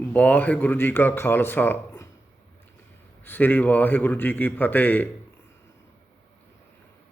ਵਾਹਿਗੁਰੂ ਜੀ ਕਾ ਖਾਲਸਾ। ਸ੍ਰੀ ਵਾਹਿਗੁਰੂ ਜੀ ਕੀ ਫਤਿਹ।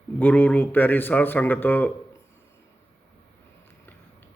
ਗੁਰੂ ਰੂਪ ਪਿਆਰੀ ਸਾਧ ਸੰਗਤ,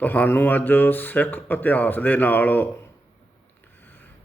ਤੁਹਾਨੂੰ ਅੱਜ ਸਿੱਖ ਇਤਿਹਾਸ ਦੇ ਨਾਲ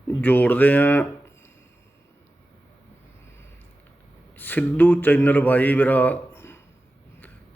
ਜੋੜਦੇ ਆਂ ਸਿੱਧੂ ਚੈਨਲ ਬਾਈ ਵੀਰਾ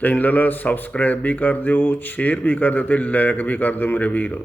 ਚੈਨਲ ਸਬਸਕ੍ਰਾਈਬ ਵੀ ਕਰ ਦਿਓ, ਸ਼ੇਅਰ ਵੀ ਕਰ ਦਿਓ ਤੇ ਲਾਈਕ ਵੀ ਕਰ ਦਿਓ ਮੇਰੇ ਵੀਰ।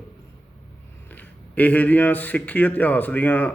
ਇਹੋ ਜੀਆਂ ਸਿੱਖੀ ਇਤਿਹਾਸ ਦੀਆਂ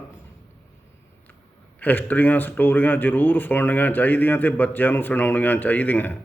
ਹਿਸਟਰੀਆਂ, ਸਟੋਰੀਆਂ ਜ਼ਰੂਰ ਸੁਣਨੀਆਂ ਚਾਹੀਦੀਆਂ ਤੇ ਬੱਚਿਆਂ ਨੂੰ ਸੁਣਾਉਣੀਆਂ ਚਾਹੀਦੀਆਂ।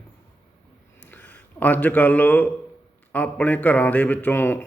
ਅੱਜ ਕੱਲ ਆਪਣੇ ਘਰਾਂ ਦੇ ਵਿੱਚੋਂ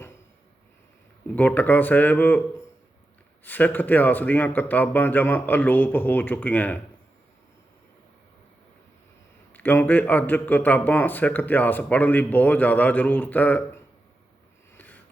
ਗੁਟਕਾ ਸਾਹਿਬ ਸਿੱਖ ਇਤਿਹਾਸ ਦੀਆਂ ਕਿਤਾਬਾਂ ਜਮਾਂ ਅਲੋਪ ਹੋ ਚੁੱਕੀਆਂ। ਕਿਉਂਕਿ ਅੱਜ ਕਿਤਾਬਾਂ ਸਿੱਖ ਇਤਿਹਾਸ ਪੜ੍ਹਨ ਦੀ ਬਹੁਤ ਜ਼ਿਆਦਾ ਜ਼ਰੂਰਤ ਹੈ।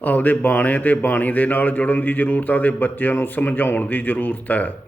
ਆਪਦੇ ਬਾਣੇ ਤੇ ਬਾਣੀ ਦੇ ਨਾਲ ਜੁੜਨ ਦੀ ਜ਼ਰੂਰਤ ਆ ਤੇ ਬੱਚਿਆਂ ਨੂੰ ਸਮਝਾਉਣ ਦੀ ਜ਼ਰੂਰਤ ਹੈ।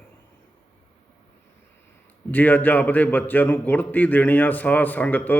ਜੇ ਅੱਜ ਆਪਦੇ ਬੱਚਿਆਂ ਨੂੰ ਗੁੜਤੀ ਦੇਣੀ ਆ, ਸਾਧ ਸੰਗਤ,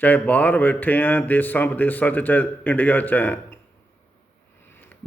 ਚਾਹੇ ਬਾਹਰ ਬੈਠੇ ਆ, ਦੇਸਾਂ ਵਿਦੇਸਾਂ 'ਚ, ਚਾਹੇ ਇੰਡੀਆ 'ਚ ਆ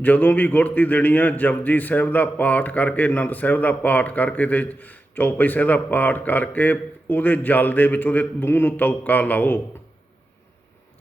ਜਦੋਂ ਵੀ ਗੁੜਤੀ ਦੇਣੀ ਆ, ਜਪਜੀ ਸਾਹਿਬ ਦਾ ਪਾਠ ਕਰਕੇ ਆਨੰਦ ਸਾਹਿਬ ਦਾ ਪਾਠ ਕਰਕੇ ਤੇ ਚੌਪਈ ਸਾਹਿਬ ਦਾ ਪਾਠ ਕਰਕੇ, ਉਹਦੇ ਜਲ ਦੇ ਵਿੱਚ, ਉਹਦੇ ਮੂੰਹ ਨੂੰ ਤੌਕਾ ਲਾਓ।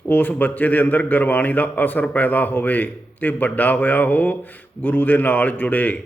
ਉਸ ਬੱਚੇ ਦੇ ਅੰਦਰ ਗੁਰਬਾਣੀ ਦਾ ਅਸਰ ਪੈਦਾ ਹੋਵੇ ਤੇ ਵੱਡਾ ਹੋਇਆ ਉਹ ਗੁਰੂ ਦੇ ਨਾਲ ਜੁੜੇ,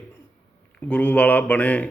ਗੁਰੂ ਵਾਲਾ ਬਣੇ।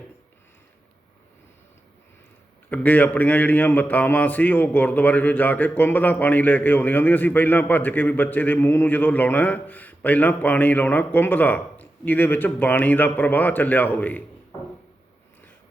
ਅੱਗੇ ਆਪਣੀਆਂ ਜਿਹੜੀਆਂ ਮਤਾਵਾਂ ਸੀ, ਉਹ ਗੁਰਦੁਆਰੇ 'ਚੋਂ ਜਾ ਕੇ ਕੁੰਭ ਦਾ ਪਾਣੀ ਲੈ ਕੇ ਆਉਂਦੀਆਂ ਹੁੰਦੀਆਂ ਸੀ। ਪਹਿਲਾਂ ਭੱਜ ਕੇ ਵੀ ਬੱਚੇ ਦੇ ਮੂੰਹ ਨੂੰ ਜਦੋਂ ਲਾਉਣਾ, ਪਹਿਲਾਂ ਪਾਣੀ ਲਾਉਣਾ ਕੁੰਭ ਦਾ, ਜਿਹਦੇ ਵਿੱਚ ਬਾਣੀ ਦਾ ਪ੍ਰਵਾਹ ਚੱਲਿਆ ਹੋਵੇ।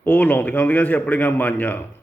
ਉਹ ਲਾਉਂਦੀਆਂ ਹੁੰਦੀਆਂ ਸੀ ਆਪਣੀਆਂ ਮਾਈਆਂ।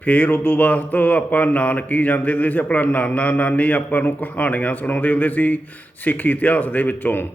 ਫਿਰ ਉਦੋਂ ਬਾਅਦ ਆਪਾਂ ਨਾਨਕੀ ਜਾਂਦੇ ਹੁੰਦੇ ਸੀ, ਆਪਣਾ ਨਾਨਾ ਨਾਨੀ ਆਪਾਂ ਨੂੰ ਕਹਾਣੀਆਂ ਸੁਣਾਉਂਦੇ ਹੁੰਦੇ ਸੀ ਸਿੱਖੀ ਇਤਿਹਾਸ ਦੇ ਵਿੱਚੋਂ।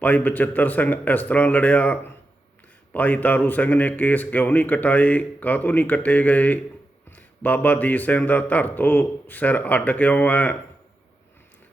ਭਾਈ ਬਚਿੱਤਰ ਸਿੰਘ ਇਸ ਤਰ੍ਹਾਂ ਲੜਿਆ, ਭਾਈ ਤਾਰੂ ਸਿੰਘ ਨੇ ਕੇਸ ਕਿਉਂ ਨਹੀਂ ਕਟਾਏ, ਕਾਹਤੋਂ ਨਹੀਂ ਕੱਟੇ ਗਏ? ਬਾਬਾ ਦੀਪ ਸਿੰਘ ਦਾ ਧਰ ਤੋਂ ਸਿਰ ਅੱਡ ਕਿਉਂ ਹੈ?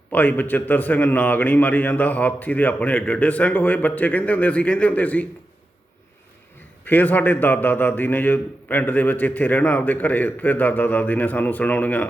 ਭਾਈ ਬਚਿੱਤਰ ਸਿੰਘ ਨਾਗਣੀ ਮਾਰੀ ਜਾਂਦਾ, ਹਾਥੀ ਦੇ ਆਪਣੇ ਏਡੇ ਏਡੇ ਸਿੰਘ ਹੋਏ, ਬੱਚੇ ਕਹਿੰਦੇ ਹੁੰਦੇ ਸੀ, ਕਹਿੰਦੇ ਹੁੰਦੇ ਸੀ। ਫਿਰ ਸਾਡੇ ਦਾਦਾ ਦਾਦੀ ਨੇ ਜੇ ਪਿੰਡ ਦੇ ਵਿੱਚ ਇੱਥੇ ਰਹਿਣਾ ਆਪਦੇ ਘਰੇ, ਫਿਰ ਦਾਦਾ ਦਾਦੀ ਨੇ ਸਾਨੂੰ ਸੁਣਾਉਣੀਆਂ।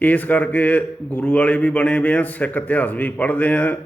ਇਸ ਕਰਕੇ ਗੁਰੂ ਵਾਲੇ ਵੀ ਬਣੇ ਹੋਏ ਆ, ਸਿੱਖ ਇਤਿਹਾਸ ਵੀ ਪੜ੍ਹਦੇ ਆ।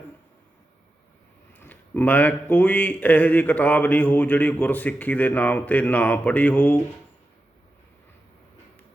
ਮੈਂ ਕੋਈ ਇਹੋ ਜਿਹੀ ਕਿਤਾਬ ਨਹੀਂ ਹੋਊ ਜਿਹੜੀ ਗੁਰਸਿੱਖੀ ਦੇ ਨਾਮ ਤੇ ਨਾ ਪੜ੍ਹੀ ਹੋਊ।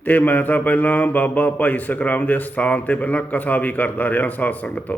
ਤੇ ਮੈਂ ਤਾਂ ਪਹਿਲਾਂ ਬਾਬਾ ਭਾਈ ਸਕਰਾਮ ਦੇ ਸਥਾਨ ਤੇ ਪਹਿਲਾਂ ਕਥਾ ਵੀ ਕਰਦਾ ਰਿਹਾ ਸਾਧ ਸੰਗਤ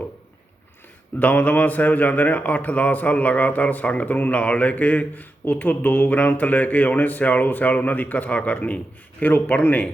ਦਮਦਮਾ ਸਾਹਿਬ ਜਾਂਦੇ ਨੇ 8-10 ਸਾਲ ਲਗਾਤਾਰ ਸੰਗਤ ਨੂੰ ਨਾਲ ਲੈ ਕੇ, ਉੱਥੋਂ ਦੋ ਗ੍ਰੰਥ ਲੈ ਕੇ ਆਉਣੇ, ਸਿਆਲੋ ਸਿਆਲ ਉਹਨਾਂ ਦੀ ਕਥਾ ਕਰਨੀ, ਫਿਰ ਉਹ ਪੜ੍ਹਨੇ।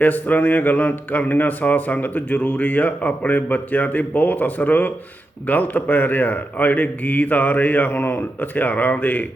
ਇਸ ਤਰ੍ਹਾਂ ਦੀਆਂ ਗੱਲਾਂ ਕਰਨੀਆਂ ਸਾਧ ਸੰਗਤ ਜ਼ਰੂਰੀ ਆ, ਆਪਣੇ ਬੱਚਿਆਂ ਤੇ ਬਹੁਤ ਅਸਰ ਗਲਤ ਪੈ ਰਿਹਾ। ਆ ਜਿਹੜੇ ਗੀਤ ਆ ਰਹੇ ਆ ਹੁਣ ਹਥਿਆਰਾਂ ਦੇ,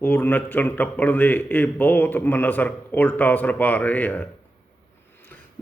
ਹੋਰ ਨੱਚਣ ਟੱਪਣ ਦੇ, ਇਹ ਬਹੁਤ ਮਨ ਅਸਰ, ਉਲਟਾ ਅਸਰ ਪਾ ਰਹੇ ਆ।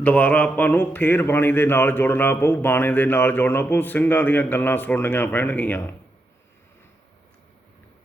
ਦੁਬਾਰਾ ਆਪਾਂ ਨੂੰ ਫੇਰ ਬਾਣੀ ਦੇ ਨਾਲ ਜੁੜਨਾ ਪਊ, ਬਾਣੇ ਦੇ ਨਾਲ ਜੁੜਨਾ ਪਊ, ਸਿੰਘਾਂ ਦੀਆਂ ਗੱਲਾਂ ਸੁਣਨੀਆਂ ਪੈਣਗੀਆਂ।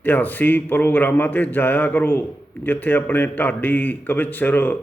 ਇਤਿਹਾਸੀ ਪ੍ਰੋਗਰਾਮਾਂ ਤੇ ਜਾਇਆ ਕਰੋ, ਜਿੱਥੇ ਆਪਣੇ ਢਾਡੀ ਕਵਿਚਰ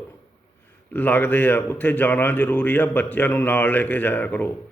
ਲੱਗਦੇ ਆ, ਉੱਥੇ ਜਾਣਾ ਜ਼ਰੂਰੀ ਆ, ਬੱਚਿਆਂ ਨੂੰ ਨਾਲ ਲੈ ਕੇ ਜਾਇਆ ਕਰੋ।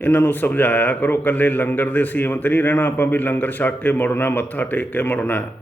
ਇਹਨਾਂ ਨੂੰ ਸਮਝਾਇਆ ਕਰੋ ਕੱਲੇ ਲੰਗਰ ਦੇ ਸੀਮਤ ਨਹੀਂ ਰਹਿਣਾ, ਆਪਾਂ ਵੀ ਲੰਗਰ ਛਕ ਕੇ ਮੁੜਨਾ, ਮੱਥਾ ਟੇਕ ਕੇ ਮੁੜਨਾ।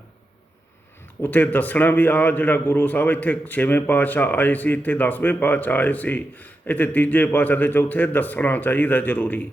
ਉੱਥੇ ਦੱਸਣਾ ਵੀ ਆ ਜਿਹੜਾ ਗੁਰੂ ਸਾਹਿਬ ਇੱਥੇ 6ਵੇਂ ਪਾਤਸ਼ਾਹ ਆਏ ਸੀ, ਇੱਥੇ 10ਵੇਂ ਪਾਤਸ਼ਾਹ ਆਏ ਸੀ, ਇੱਥੇ ਤੀਜੇ ਪਾਤਸ਼ਾਹ ਦੇ ਚੌਥੇ ਦੱਸਣਾ ਚਾਹੀਦਾ ਜ਼ਰੂਰੀ।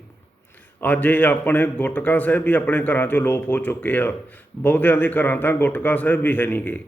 ਅੱਜ ਇਹ ਆਪਣੇ ਗੁਟਕਾ ਸਾਹਿਬ ਵੀ ਆਪਣੇ ਘਰਾਂ 'ਚੋਂ ਲੋਪ ਹੋ ਚੁੱਕੇ ਆ। ਬਹੁਤਿਆਂ ਦੇ ਘਰਾਂ ਤਾਂ ਗੁਟਕਾ ਸਾਹਿਬ ਵੀ ਹੈ ਨਹੀਂ ਨਹੀਂਗੇ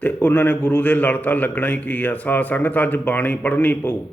ਤੇ ਉਹਨਾਂ ਨੇ ਗੁਰੂ ਦੇ ਲੜ ਤਾਂ ਲੱਗਣਾ ਹੀ ਕੀ ਆ? ਸਾਧ ਸੰਗਤ ਅੱਜ ਬਾਣੀ ਪੜ੍ਹਨੀ ਪਊ।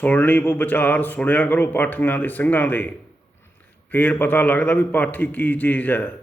ਸੁਣਨੀ ਪਊ, ਵਿਚਾਰ ਸੁਣਿਆ ਕਰੋ ਪਾਠੀਆਂ ਦੇ ਸਿੰਘਾਂ ਦੇ। ਫੇਰ ਪਤਾ ਲੱਗਦਾ ਵੀ ਪਾਠੀ ਕੀ ਚੀਜ਼ ਹੈ।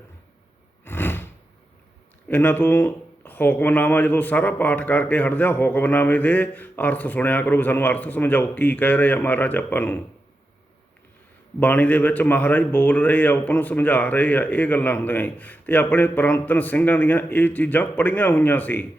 ਇਹਨਾਂ ਤੋਂ ਹੁਕਮਨਾਮਾ ਜਦੋਂ ਸਾਰਾ ਪਾਠ ਕਰਕੇ ਹਟਦੇ ਆ ਹੁਕਮਨਾਮੇ ਦੇ ਅਰਥ ਸੁਣਿਆ ਕਰੋ ਵੀ ਸਾਨੂੰ ਅਰਥ ਸਮਝਾਓ, ਕੀ ਕਹਿ ਰਹੇ ਆ ਮਹਾਰਾਜ ਆਪਾਂ ਨੂੰ ਬਾਣੀ ਦੇ ਵਿੱਚ ਮਹਾਰਾਜ ਬੋਲ ਰਹੇ ਆ, ਆਪਾਂ ਨੂੰ ਸਮਝਾ ਰਹੇ ਆ, ਇਹ ਗੱਲਾਂ ਹੁੰਦੀਆਂ ਈ। ਤੇ ਆਪਣੇ ਪ੍ਰੰਤਨ ਸਿੰਘਾਂ ਦੀਆਂ ਇਹ ਚੀਜ਼ਾਂ ਪੜੀਆਂ ਹੋਈਆਂ ਸੀ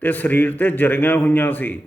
ਤੇ ਸਰੀਰ ਤੇ ਜਰੀਆਂ ਹੋਈਆਂ ਸੀ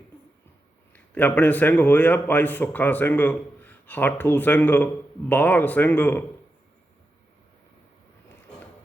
ਤੇ ਆਪਣੇ ਸਿੰਘ ਹੋਏ ਆ ਭਾਈ ਸੁੱਖਾ ਸਿੰਘ, ਹਾਠੂ ਸਿੰਘ ਬਾਗ ਸਿੰਘ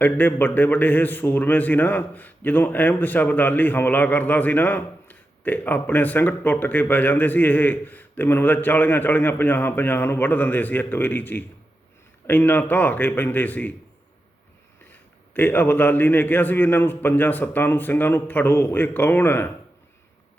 ਐਡੇ ਵੱਡੇ ਵੱਡੇ ਇਹ ਸੂਰਮੇ ਸੀ ਨਾ, ਜਦੋਂ ਅਹਿਮਦ ਸ਼ਾਹ ਅਬਦਾਲੀ ਹਮਲਾ ਕਰਦਾ ਸੀ ਨਾ, ਤੇ ਆਪਣੇ ਸਿੰਘ ਟੁੱਟ ਕੇ ਪੈ ਜਾਂਦੇ ਸੀ ਇਹ, ਤੇ ਮੈਨੂੰ ਪਤਾ 40 40 50 50 ਨੂੰ ਵੱਢ ਦਿੰਦੇ ਸੀ ਇੱਕ ਵੇਰੀ ਚ ਹੀ ਇੰਨਾ ਧਾ ਕੇ ਪੈਂਦੇ ਸੀ। ਤੇ ਅਬਦਾਲੀ ਨੇ ਕਿਹਾ ਸੀ ਵੀ ਇਹਨਾਂ ਨੂੰ ਪੰਜਾਂ ਸੱਤਾਂ ਨੂੰ ਸਿੰਘਾਂ ਨੂੰ ਫੜੋ, ਇਹ ਕੌਣ ਹੈ?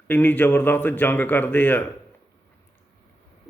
ਇੰਨੀ ਜ਼ਬਰਦਸਤ ਜੰਗ ਕਰਦੇ ਆ।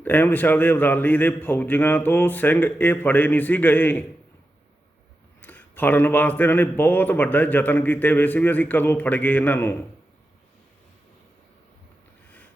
ਅਹਿਮਦ ਸ਼ਾਹ ਦੇ ਅਬਦਾਲੀ ਦੇ ਫੌਜੀਆਂ ਤੋਂ ਸਿੰਘ ਇਹ ਫੜੇ ਨਹੀਂ ਸੀ ਗਏ। ਫੜਨ ਵਾਸਤੇ ਇਹਨਾਂ ਨੇ ਬਹੁਤ ਵੱਡਾ ਯਤਨ ਕੀਤੇ ਹੋਏ ਸੀ ਵੀ ਅਸੀਂ ਕਦੋਂ ਫੜ ਗਏ ਇਹਨਾਂ ਨੂੰ।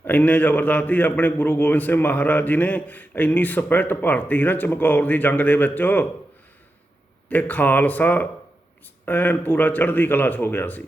ਇੰਨੇ ਜ਼ਬਰਦਸਤੀ ਆਪਣੇ ਗੁਰੂ ਗੋਬਿੰਦ ਸਿੰਘ ਮਹਾਰਾਜ ਜੀ ਨੇ ਇੰਨੀ ਸਪੈਟ ਭਾਰਤੀ ਸੀ ਨਾ ਚਮਕੌਰ ਦੀ ਜੰਗ ਦੇ ਵਿੱਚ ਤੇ ਖਾਲਸਾ ਐਨ ਪੂਰਾ ਚੜ੍ਹਦੀ ਕਲਾ 'ਚ ਹੋ ਗਿਆ ਸੀ।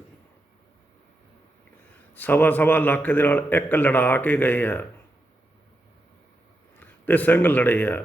ਸਵਾ ਸਵਾ ਲੱਖ ਦੇ ਨਾਲ ਇੱਕ ਲੜਾ ਕੇ ਗਏ ਆ ਤੇ ਸਿੰਘ ਲੜੇ ਆ।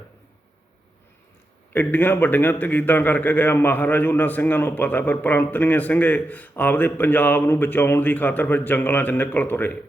ਐਡੀਆਂ ਵੱਡੀਆਂ ਤਕੀਦਾਂ ਕਰਕੇ ਗਿਆ ਮਹਾਰਾਜ, ਉਹਨਾਂ ਸਿੰਘਾਂ ਨੂੰ ਪਤਾ ਪਰ ਪ੍ਰੰਤਨੀਏ ਸਿੰਘੇ ਆਪਦੇ ਪੰਜਾਬ ਨੂੰ ਬਚਾਉਣ ਦੀ ਖਾਤਰ ਫਿਰ ਜੰਗਲਾਂ 'ਚ ਨਿਕਲ ਤੁਰੇ।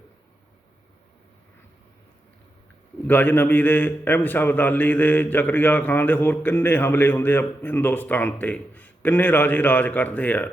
ਗਜਨਬੀ ਦੇ, ਅਹਿਮਦ ਸ਼ਾਹ ਅਬਦਾਲੀ ਦੇ, ਜ਼ਕਰੀਆ ਖਾਨ ਦੇ ਹੋਰ ਕਿੰਨੇ ਹਮਲੇ ਹੁੰਦੇ ਆ ਹਿੰਦੁਸਤਾਨ ਤੇ, ਕਿੰਨੇ ਰਾਜੇ ਰਾਜ ਕਰਦੇ ਆ।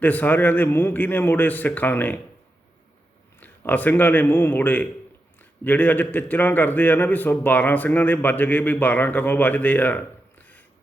ਤੇ ਸਾਰਿਆਂ ਦੇ ਮੂੰਹ ਕਿਹਨੇ ਮੋੜੇ? ਸਿੱਖਾਂ ਨੇ। ਆ ਸਿੰਘਾਂ ਨੇ ਮੂੰਹ ਮੋੜੇ। ਜਿਹੜੇ ਅੱਜ ਟਿਚਰਾਂ ਕਰਦੇ ਆ ਨਾ ਵੀ ਸੋ 12 ਸਿੰਘਾਂ ਦੇ ਵੱਜ ਗਏ ਵੀ 12 ਕਦੋਂ ਵੱਜਦੇ ਆ,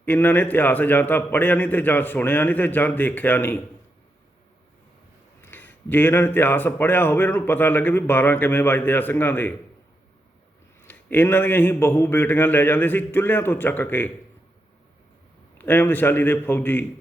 ਇਹਨਾਂ ਨੇ ਇਤਿਹਾਸ ਜਾਂ ਤਾਂ ਪੜ੍ਹਿਆ ਨਹੀਂ ਤੇ ਜਾਂ ਸੁਣਿਆ ਨਹੀਂ ਤੇ ਜਾਂ ਦੇਖਿਆ ਨਹੀਂ। ਜੇ ਇਹਨਾਂ ਨੇ ਇਤਿਹਾਸ ਪੜ੍ਹਿਆ ਹੋਵੇ, ਇਹਨਾਂ ਨੂੰ ਪਤਾ ਲੱਗੇ ਵੀ 12 ਕਿਵੇਂ ਵੱਜਦੇ ਆ ਸਿੰਘਾਂ ਦੇ। ਇਹਨਾਂ ਦੀਆਂ ਹੀ ਬਹੂ ਬੇਟੀਆਂ ਲੈ ਜਾਂਦੇ ਸੀ ਚੁੱਲ੍ਹਿਆਂ ਤੋਂ ਚੱਕ ਕੇ ਅਹਿਮਦ ਸ਼ਾਲੀ ਦੇ ਫੌਜੀ,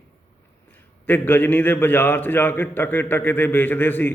ਤੇ ਗਜਨੀ ਦੇ ਬਾਜ਼ਾਰ 'ਚ ਜਾ ਕੇ ਟਕੇ ਟਕੇ ਤੇ ਵੇਚਦੇ ਸੀ।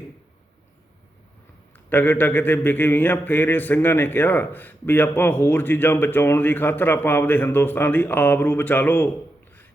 ਟਕੇ ਟਕੇ ਤੇ ਵਿਕੀ ਹੋਈਆਂ, ਫਿਰ ਇਹ ਸਿੰਘਾਂ ਨੇ ਕਿਹਾ ਵੀ ਆਪਾਂ ਹੋਰ ਚੀਜ਼ਾਂ ਬਚਾਉਣ ਦੀ ਖਾਤਰ ਆਪਾਂ ਆਪਦੇ ਹਿੰਦੁਸਤਾਨ ਦੀ ਆਬਰੂ ਬਚਾ ਲਓ,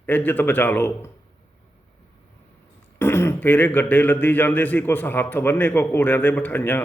ਇੱਜ਼ਤ ਬਚਾ ਲਓ। ਫਿਰ ਇਹ ਗੱਡੇ ਲੱਦੀ ਜਾਂਦੇ ਸੀ, ਕੁਛ ਹੱਥ ਬੰਨੇ ਕੋ ਘੋੜਿਆਂ ਤੇ ਬਿਠਾਈਆਂ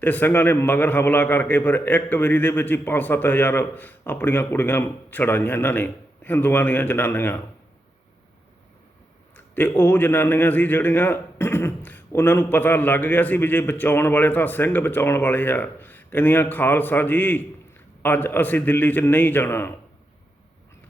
ਤੇ ਸਿੰਘਾਂ ਨੇ ਮਗਰ ਹਮਲਾ ਕਰਕੇ ਫਿਰ ਇੱਕ ਵਾਰੀ ਦੇ ਵਿੱਚ ਹੀ 5-7000 ਆਪਣੀਆਂ ਕੁੜੀਆਂ ਛੜਾਈਆਂ ਇਹਨਾਂ ਨੇ, ਹਿੰਦੂਆਂ ਦੀਆਂ ਜਨਾਨੀਆਂ। ਤੇ ਉਹ ਜਨਾਨੀਆਂ ਸੀ ਜਿਹੜੀਆਂ ਉਹਨਾਂ ਨੂੰ ਪਤਾ ਲੱਗ ਗਿਆ ਸੀ ਵੀ ਜੇ ਬਚਾਉਣ ਵਾਲੇ ਤਾਂ ਸਿੰਘ ਬਚਾਉਣ ਵਾਲੇ ਆ। ਕਹਿੰਦੀਆਂ, ਖਾਲਸਾ ਜੀ, ਅੱਜ ਅਸੀਂ ਦਿੱਲੀ 'ਚ ਨਹੀਂ ਜਾਣਾ।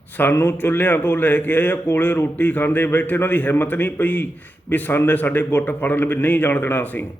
ਸਾਨੂੰ ਚੁੱਲ੍ਹਿਆਂ ਤੋਂ ਲੈ ਕੇ ਆਏ ਕੋਲੇ ਰੋਟੀ ਖਾਂਦੇ ਬੈਠੇ, ਉਹਨਾਂ ਦੀ ਹਿੰਮਤ ਨਹੀਂ ਪਈ ਵੀ ਸਾਨੇ ਸਾਡੇ ਗੁੱਟ ਫੜਨ ਵੀ ਨਹੀਂ ਜਾਣ ਦੇਣਾ ਅਸੀਂ।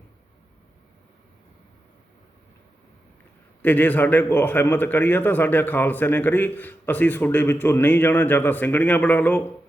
ਤੇ ਜੇ ਸਾਡੇ ਕੋ ਹਿੰਮਤ ਕਰੀ ਆ ਤਾਂ ਸਾਡੇ ਖਾਲਸੇ ਨੇ ਕਰੀ, ਅਸੀਂ ਤੁਹਾਡੇ ਵਿੱਚੋਂ ਨਹੀਂ ਜਾਣਾ, ਜਾਂ ਤਾਂ ਸਿੰਘੜੀਆਂ ਬਣਾ ਲਓ।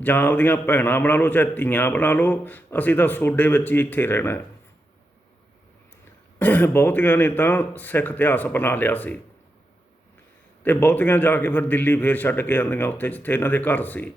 ਜਾਂ ਆਪਦੀਆਂ ਭੈਣਾਂ ਬਣਾ ਲਓ, ਚਾਹੇ ਧੀਆਂ ਬਣਾ ਲਓ, ਅਸੀਂ ਤਾਂ ਸੋਡੇ ਵਿੱਚ ਹੀ ਇੱਥੇ ਰਹਿਣਾ ਹੈ। ਬਹੁਤੀਆਂ ਨੇ ਤਾਂ ਸਿੱਖ ਇਤਿਹਾਸ ਅਪਣਾ ਲਿਆ ਸੀ। ਤੇ ਬਹੁਤੀਆਂ ਜਾ ਕੇ ਫਿਰ ਦਿੱਲੀ ਫੇਰ ਛੱਡ ਕੇ ਆਉਂਦੀਆਂ ਉੱਥੇ, ਜਿੱਥੇ ਇਹਨਾਂ ਦੇ ਘਰ ਸੀ।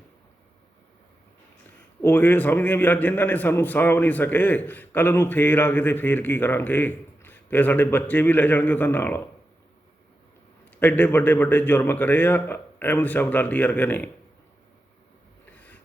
ਉਹ ਇਹ ਸਮਝਦੀਆਂ ਵੀ ਅੱਜ ਇਹਨਾਂ ਨੇ ਸਾਨੂੰ ਸਾਂਭ ਨਹੀਂ ਸਕੇ ਕੱਲ ਨੂੰ ਫੇਰ ਆ ਕੇ ਤੇ ਫੇਰ ਕੀ ਕਰਾਂਗੇ? ਫੇਰ ਸਾਡੇ ਬੱਚੇ ਵੀ ਲੈ ਜਾਣਗੇ ਤਾਂ ਨਾਲ। ਐਡੇ ਵੱਡੇ ਵੱਡੇ ਜੁਰਮ ਕਰੇ ਆ, ਅਹਿਮਦ ਸ਼ਬਦਾਲੀ ਅਬਦਾਲੀ ਵਰਗੇ ਨੇ।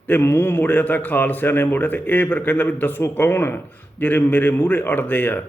ਤੇ ਮੂੰਹ ਮੋੜਿਆ ਤਾਂ ਖਾਲਸਿਆਂ ਨੇ ਮੋੜਿਆ ਤੇ ਇਹ ਫਿਰ ਕਹਿੰਦਾ ਵੀ ਦੱਸੋ ਕੌਣ ਜਿਹੜੇ ਮੇਰੇ ਮੂਹਰੇ ਅੜਦੇ ਆ?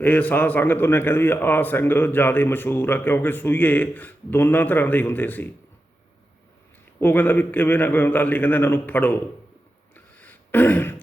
ਇਹ ਸਾਧ ਸੰਗਤ ਉਹਨੇ ਕਹਿੰਦੇ ਵੀ ਆਹ ਸਿੰਘ ਜ਼ਿਆਦਾ ਮਸ਼ਹੂਰ ਆ ਕਿਉਂਕਿ ਸੂਈਏ ਦੋਨਾਂ ਤਰ੍ਹਾਂ ਦੇ ਹੀ ਹੁੰਦੇ ਸੀ। ਉਹ ਕਹਿੰਦਾ ਵੀ ਕਿਵੇਂ ਨਾ ਕੋਈ ਅਬਦਾਲੀ ਕਹਿੰਦਾ ਇਹਨਾਂ ਨੂੰ ਫੜੋ।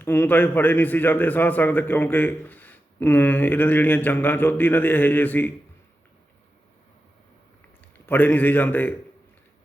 ਉਹ ਤਾਂ ਇਹ ਫੜੇ ਨਹੀਂ ਸੀ ਜਾਂਦੇ ਸਾਧ ਸੰਗਤ ਕਿਉਂਕਿ ਇਹਨਾਂ ਦੀ ਜਿਹੜੀਆਂ ਜੰਗਾਂ ਚੌਧੀ ਇਹਨਾਂ ਦੇ ਇਹੋ ਜਿਹੇ ਸੀ। ਫੜੇ ਨਹੀਂ ਸੀ ਜਾਂਦੇ।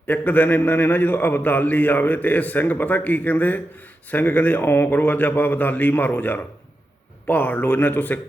ਇੱਕ ਦਿਨ ਇਹਨਾਂ ਨੇ ਨਾ ਜਦੋਂ ਅਬਦਾਲੀ ਆਵੇ ਤੇ ਇਹ ਸਿੰਘ ਪਤਾ ਕੀ ਕਹਿੰਦੇ? ਸਿੰਘ ਕਹਿੰਦੇ ਆਉਂ ਕਰੋ, ਅੱਜ ਆਪਾਂ ਅਬਦਾਲੀ ਮਾਰੋ ਯਾਰ। ਭਾੜ ਲੋ ਇਹਨਾਂ ਚੋਂ ਸਿੱਖ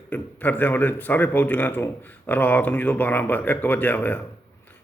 ਫਿਰਦਿਆਂ ਹੋਏ ਸਾਰੇ ਫੌਜੀਆਂ ਚੋਂ। ਰਾਤ ਨੂੰ ਜਦੋਂ 12 ਵ- ਇੱਕ ਵਜਿਆ ਹੋਇਆ,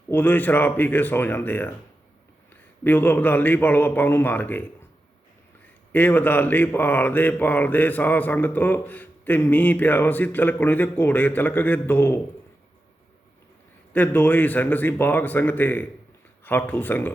ਉਦੋਂ ਹੀ ਸ਼ਰਾਬ ਪੀ ਕੇ ਸੌ ਜਾਂਦੇ ਆ। ਵੀ ਉਦੋਂ ਅਬਦਾਲੀ ਪਾਲੋ, ਆਪਾਂ ਉਹਨੂੰ ਮਾਰ ਗਏ। ਇਹ ਅਬਦਾਲੀ ਪਾਲਦੇ ਪਾਲਦੇ ਸਾਹ ਸੰਗਤ ਤੇ ਮੀਂਹ ਪਿਆ ਹੋਇਆ ਸੀ, ਤਿਲਕਣੇ ਦੇ ਘੋੜੇ ਤਿਲਕ ਗਏ ਦੋ। ਤੇ ਦੋ ਹੀ ਸਿੰਘ ਸੀ ਬਾਗ ਸਿੰਘ ਤੇ ਹਾਠੂ ਸਿੰਘ।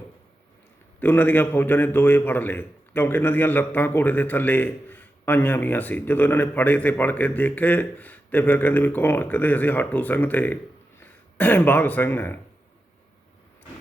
ਤੇ ਉਹਨਾਂ ਦੀਆਂ ਫੌਜਾਂ ਨੇ ਦੋਏ ਫੜ ਲਏ, ਕਿਉਂਕਿ ਇਹਨਾਂ ਦੀਆਂ ਲੱਤਾਂ ਘੋੜੇ ਦੇ ਥੱਲੇ ਆਈਆਂ ਵੀਆਂ ਸੀ। ਜਦੋਂ ਇਹਨਾਂ ਨੇ ਫੜੇ ਤੇ ਫੜ ਕੇ ਦੇਖੇ, ਤੇ ਫਿਰ ਕਹਿੰਦੇ ਵੀ ਕੌਣ? ਕਹਿੰਦੇ ਅਸੀਂ ਹਾਠੂ ਸਿੰਘ ਤੇ ਬਾਗ ਸਿੰਘ ਹੈ।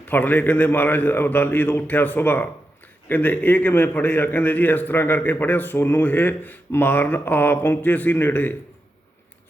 ਫੜ ਲਏ, ਕਹਿੰਦੇ ਮਹਾਰਾਜ ਅਬਦਾਲੀ ਤੋਂ ਉੱਠਿਆ ਸੁਬਾ ਕਹਿੰਦੇ ਇਹ ਕਿਵੇਂ ਫੜੇ ਆ? ਕਹਿੰਦੇ ਜੀ ਇਸ ਤਰ੍ਹਾਂ ਕਰਕੇ ਫੜਿਆ, ਸੋਨੂੰ ਇਹ ਮਾਰਨ ਆ ਪਹੁੰਚੇ ਸੀ ਨੇੜੇ।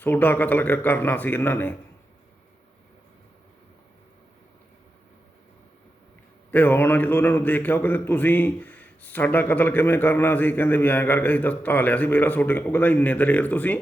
ਸੋਡਾ ਕਤਲ ਕਰਨਾ ਸੀ ਇਹਨਾਂ ਨੇ। ਤੇ ਹੁਣ ਜਦੋਂ ਉਹਨਾਂ ਨੂੰ ਦੇਖਿਆ ਉਹ ਕਹਿੰਦੇ, ਤੁਸੀਂ ਸਾਡਾ ਕਤਲ ਕਿਵੇਂ ਕਰਨਾ? ਸੀ ਕਹਿੰਦੇ ਵੀ ਐਂ ਕਰਕੇ ਅਸੀਂ ਤਾਂ ਧਾ ਲਿਆ ਸੀ ਮੇਰਾ ਤੁਹਾਡੇ ਉਹ ਕਹਿੰਦਾ, ਇੰਨੇ ਦਲੇਰ ਤੁਸੀਂ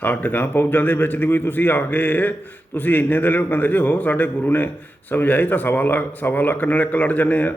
ਸਾਡੀਆਂ ਫੌਜਾਂ ਦੇ ਵਿੱਚ ਦੀ ਵੀ ਤੁਸੀਂ ਆ ਗਏ ਤੁਸੀਂ ਇੰਨੇ ਦਲੇਰ ਕਹਿੰਦੇ, ਜੀ ਹੋ, ਸਾਡੇ ਗੁਰੂ ਨੇ ਸਮਝਾਈ ਤਾਂ ਸਵਾ ਲੱਖ ਸਵਾ ਲੱਖ ਨਾਲ ਇੱਕ ਲੜ ਜੰਨੇ ਆ।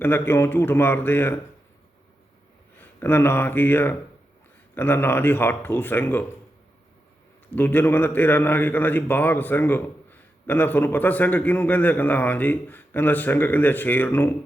ਕਹਿੰਦਾ, ਕਿਉਂ ਝੂਠ ਮਾਰਦੇ ਆ? ਕਹਿੰਦਾ, ਨਾਂ ਕੀ ਆ? ਕਹਿੰਦਾ, ਨਾਂ ਜੀ, ਹਾਠੂ ਸਿੰਘ। ਦੂਜੇ ਨੂੰ ਕਹਿੰਦਾ, ਤੇਰਾ ਨਾਂ ਕੀ? ਕਹਿੰਦਾ, ਜੀ ਬਾਗ ਸਿੰਘ। ਕਹਿੰਦਾ, ਤੁਹਾਨੂੰ ਪਤਾ ਸਿੰਘ ਕਿਹਨੂੰ ਕਹਿੰਦੇ ਆ? ਕਹਿੰਦਾ, ਹਾਂ ਜੀ। ਕਹਿੰਦਾ, ਸਿੰਘ ਕਹਿੰਦੇ ਸ਼ੇਰ ਨੂੰ।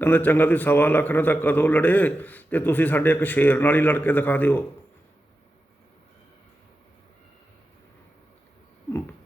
ਕਹਿੰਦਾ, ਚੰਗਾ, ਤੁਸੀਂ ਸਵਾ ਲੱਖ ਨਾਲ ਤਾਂ ਕਦੋਂ ਲੜੇ? ਤੇ ਤੁਸੀਂ ਸਾਡੇ ਇੱਕ ਸ਼ੇਰ ਨਾਲ ਹੀ ਲੜ ਕੇ ਦਿਖਾ ਦਿਓ।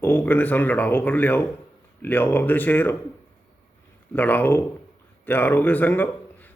ਉਹ ਕਹਿੰਦੇ, ਸਾਨੂੰ ਲੜਾਓ ਫਿਰ, ਲਿਆਓ। ਲਿਆਓ ਆਪਦੇ ਸ਼ੇਰ। ਲੜਾਓ। ਤਿਆਰ ਹੋ ਗਏ ਸਿੰਘ।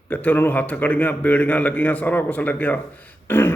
ਕਿੱਥੇ ਉਹਨਾਂ ਨੂੰ ਹੱਥ ਕੜੀਆਂ, ਬੇੜੀਆਂ ਲੱਗੀਆਂ, ਸਾਰਾ ਕੁਝ ਲੱਗਿਆ।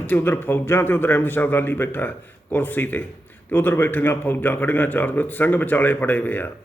ਤੇ ਉਧਰ ਫੌਜਾਂ ਤੇ ਉਧਰ ਅਹਿਮਦ ਸ਼ਾਹ ਅਬਦਾਲੀ ਬੈਠਾ ਕੁਰਸੀ ਤੇ। ਤੇ ਉਧਰ ਬੈਠੀਆਂ ਫੌਜਾਂ ਖੜੀਆਂ ਚਾਰ ਸਿੰਘ ਵਿਚਾਲੇ ਫੜੇ ਹੋਏ ਆ।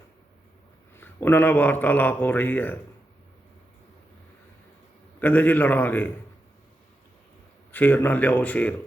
ਉਹਨਾਂ ਨਾਲ ਵਾਰਤਾਲਾਪ ਹੋ ਰਹੀ ਹੈ। ਕਹਿੰਦੇ ਜੀ ਲੜਾਂਗੇ। ਸ਼ੇਰ ਨਾਲ ਲਿਆਓ ਸ਼ੇਰ।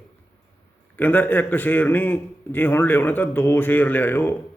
ਕਹਿੰਦਾ ਇੱਕ ਸ਼ੇਰ ਨਹੀਂ, ਜੇ ਹੁਣ ਲਿਆਉਣੇ ਤਾਂ ਦੋ ਸ਼ੇਰ ਲਿਆਇਓ।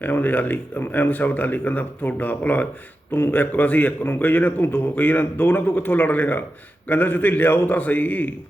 ਅਹਿਮਦ ਅਲੀ ਅਹਿਮਦ ਸ਼ਬਦ ਅਬਦਾਲੀ ਕਹਿੰਦਾ, ਤੁਹਾਡਾ ਭਲਾ, ਤੂੰ ਇੱਕ ਅਸੀਂ ਇੱਕ ਨੂੰ ਕਹੀ ਜਾਂਦੇ, ਤੂੰ ਦੋ ਕਹੀ ਜਾਂਦੇ, ਦੋ ਨਾਲ ਤੂੰ ਕਿੱਥੋਂ ਲੜ ਲੇਗਾ ਕਹਿੰਦਾ, ਜੇ ਤੁਸੀਂ ਲਿਆਓ ਤਾਂ ਸਹੀ।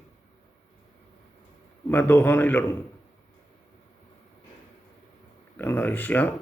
ਮੈਂ ਦੋਹਾਂ ਨਾਲ ਹੀ ਲੜੂੰ। ਕਹਿੰਦਾ, ਅੱਛਾ।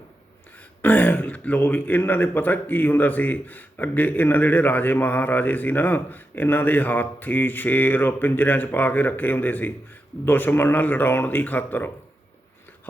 ਲੋ ਵੀ, ਇਹਨਾਂ ਦੇ ਪਤਾ ਕੀ ਹੁੰਦਾ ਸੀ? ਅੱਗੇ ਇਹਨਾਂ ਦੇ ਜਿਹੜੇ ਰਾਜੇ, ਮਹਾਰਾਜੇ ਸੀ ਨਾ, ਇਹਨਾਂ ਦੇ ਹਾਥੀ, ਸ਼ੇਰ, ਪਿੰਜਰਿਆਂ 'ਚ ਪਾ ਕੇ ਰੱਖੇ ਹੁੰਦੇ ਸੀ। ਦੁਸ਼ਮਣ ਨਾਲ ਲੜਾਉਣ ਦੀ ਖਾਤਰ।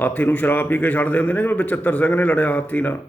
ਹਾਥੀ ਨੂੰ ਸ਼ਰਾਬ ਪੀ ਕੇ ਛੱਡਦੇ ਹੁੰਦੇ ਨੇ, ਜਿਵੇਂ ਬਚਿੱਤਰ ਸਿੰਘ ਨੇ ਲੜਿਆ ਹਾਥੀ ਨਾਲ।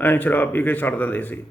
ਐਂ ਸ਼ਰਾਬ ਪੀ ਕੇ ਛੱਡ ਦਿੰਦੇ ਸੀ।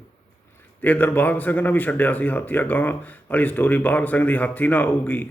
ਤੇ ਇਧਰ ਬਾਗ ਸਿੰਘ ਨੇ ਵੀ ਛੱਡਿਆ ਸੀ ਹਾਥੀ। ਆ ਵਾਲੀ ਸਟੋਰੀ ਬਾਗ ਸਿੰਘ ਦੀ ਹਾਥੀ ਨਾ ਆਊਗੀ।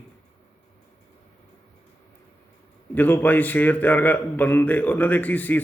ਜਦੋਂ ਭਾਈ ਸ਼ੇਰ ਤਿਆਰ ਕਰ ਬੰਦੇ ਉਹਨਾਂ ਦੇ ਕੀ ਸੀ?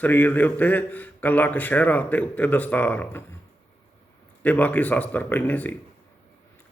ਸਰੀਰ ਦੇ ਉੱਤੇ ਕੱਲਾ ਕਸ਼ਹਿਰਾ ਤੇ ਉੱਤੇ ਦਸਤਾਰ ਤੇ ਬਾਕੀ ਸ਼ਾਸਤਰ ਪਹਿਨੇ ਸੀ।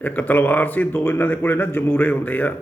ਇੱਕ ਤਲਵਾਰ ਸੀ, ਦੋ ਇਹਨਾਂ ਦੇ ਕੋਲੇ ਨਾ ਜਮੂਰੇ ਹੁੰਦੇ ਆ।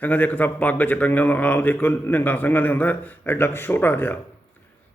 ਸਿੰਘਾਂ ਦੇ ਇੱਕ ਤਾਂ ਪੱਗ ਚਟੰਗਾਂ ਦਾ ਹੁੰਦਾ ਆਪ ਦੇਖੋ ਨਿੰਗਾ ਸਿੰਘਾਂ ਦੇ ਹੁੰਦਾ, ਐਡਾ ਕੁ ਛੋਟਾ ਜਿਹਾ।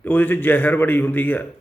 ਤੇ ਉਹਦੇ ਚ ਜ਼ਹਿਰ ਬੜੀ ਹੁੰਦੀ ਹੈ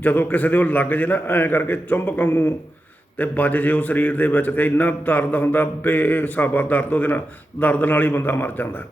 ਜਦੋਂ ਕਿਸੇ ਦੇ ਉਹ ਲੱਗ ਜੇ ਨਾ, ਐਂ ਕਰਕੇ ਚੁੰਬਕ ਵਾਂਗੂ ਤੇ ਵੱਜ ਜੇ ਉਹ ਸਰੀਰ ਦੇ ਵਿੱਚ ਤੇ ਇੰਨਾ ਦਰਦ ਹੁੰਦਾ, ਬੇਸਾਬਾ ਦਰਦ ਉਹਦੇ ਨਾਲ, ਦਰਦ ਨਾਲ ਹੀ ਬੰਦਾ ਮਰ ਜਾਂਦਾ।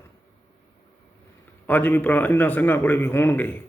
ਅੱਜ ਵੀ ਪੁਰਾ ਇੰਨਾ ਸਿੰਘਾਂ ਕੋਲੇ ਵੀ ਹੋਣਗੇ।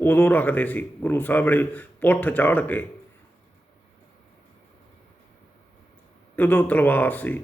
ਉਦੋਂ ਰੱਖਦੇ ਸੀ, ਗੁਰੂ ਸਾਹਿਬ ਵੇਲੇ ਪੁੱਠ ਚਾੜ ਕੇ। ਉਦੋਂ ਤਲਵਾਰ ਸੀ।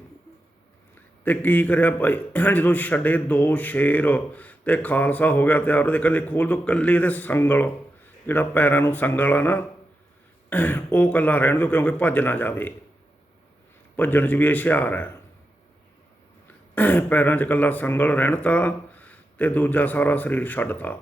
ਤੇ ਕੀ ਕਰਿਆ ਭਾਈ? ਜਦੋਂ ਛੱਡੇ ਦੋ ਸ਼ੇਰ ਤੇ ਖਾਲਸਾ ਹੋ ਗਿਆ ਤਿਆਰ, ਉਹਦੇ ਕਹਿੰਦੇ ਖੋਲ ਦੋ, ਕੱਲੇ ਇਹਦੇ ਸੰਗਲ, ਜਿਹੜਾ ਪੈਰਾਂ ਨੂੰ ਸੰਗਲ ਆ ਨਾ ਉਹ ਇਕੱਲਾ ਰਹਿਣ ਦਿਓ ਕਿਉਂਕਿ ਭੱਜ ਨਾ ਜਾਵੇ। ਭੱਜਣ 'ਚ ਵੀ ਇਹ ਹੁਸ਼ਿਆਰ ਹੈ। ਪੈਰਾਂ 'ਚ ਇਕੱਲਾ ਸੰਗਲ ਰਹਿਣ ਤਾਂ ਤੇ ਦੂਜਾ ਸਾਰਾ ਸਰੀਰ ਛੱਡਤਾ।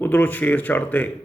ਉਧਰੋਂ ਸ਼ੇਰ ਛੱਡਤੇ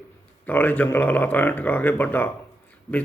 ਤਾਲੇ ਜੰਗਲਾ ਲਾਤਾ ਐਂ ਟਕਾ ਕੇ ਵੱਡਾ ਵੀ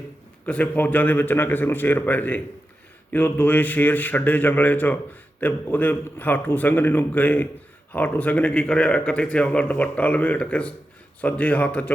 ਕਿਸੇ ਫੌਜਾਂ ਦੇ ਵਿੱਚ ਨਾ ਕਿਸੇ ਨੂੰ ਸ਼ੇਰ ਪੈ ਜੇ। ਜਦੋਂ ਦੋਏ ਸ਼ੇਰ ਛੱਡੇ ਜੰਗਲੇ 'ਚ ਤੇ ਉਹਦੇ ਹਾਟੂ ਸਿੰਘ ਨੇ ਨੂੰ ਗਏ। ਹਾਟੂ ਸਿੰਘ ਨੇ ਕੀ ਕਰਿਆ? ਇੱਕ ਤੇ ਇੱਥੇ ਆਪਦਾ ਦੁਪੱਟਾ ਲਵੇਟ ਕੇ ਸੱਜੇ ਹੱਥ 'ਚ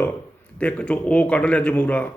ਤੇ ਇੱਕ 'ਚੋਂ ਉਹ ਕੱਢ ਲਿਆ ਜਮੂਰਾ।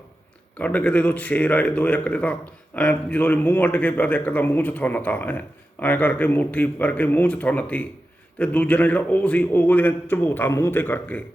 ਕੱਢ ਕੇ ਤੇ ਦੋ ਸ਼ੇਰ ਆਏ ਦੋ, ਇੱਕ ਦੇ ਤਾਂ ਐ ਜਦੋਂ ਮੂੰਹ ਅੱਡ ਕੇ ਪਿਆ ਤੇ ਇੱਕ ਦਾ ਮੂੰਹ 'ਚ ਥੁੰਨਤਾ ਐ ਐ ਕਰਕੇ ਮੁੱਠੀ ਕਰਕੇ ਮੂੰਹ 'ਚ ਥੁੰਨਤੀ ਤੇ। ਦੂਜੇ ਨੇ ਜਿਹੜਾ ਉਹ ਸੀ, ਉਹ ਉਹਦੇ ਝਬੋਤਾ ਮੂੰਹ ਤੇ ਕਰਕੇ,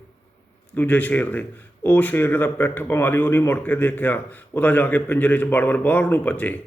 ਦੂਜੇ ਸ਼ੇਰ ਦੇ। ਉਹ ਸ਼ੇਰ ਨੇ ਤਾਂ ਪਿੱਠ ਪਵਾ ਲਈ, ਉਹ ਨਹੀਂ ਮੁੜ ਕੇ ਦੇਖਿਆ। ਉਹਦਾ ਜਾ ਕੇ ਪਿੰਜਰੇ 'ਚ ਬੜ-ਬੜ ਬਾਹਰ ਨੂੰ ਭੱਜੇ।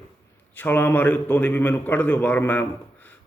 ਛਾਲਾਂ ਮਾਰੇ ਉੱਤੋਂ ਦੀ ਵੀ ਮੈਨੂੰ ਕੱਢ ਦਿਓ ਬਾਹਰ, ਮੈਂ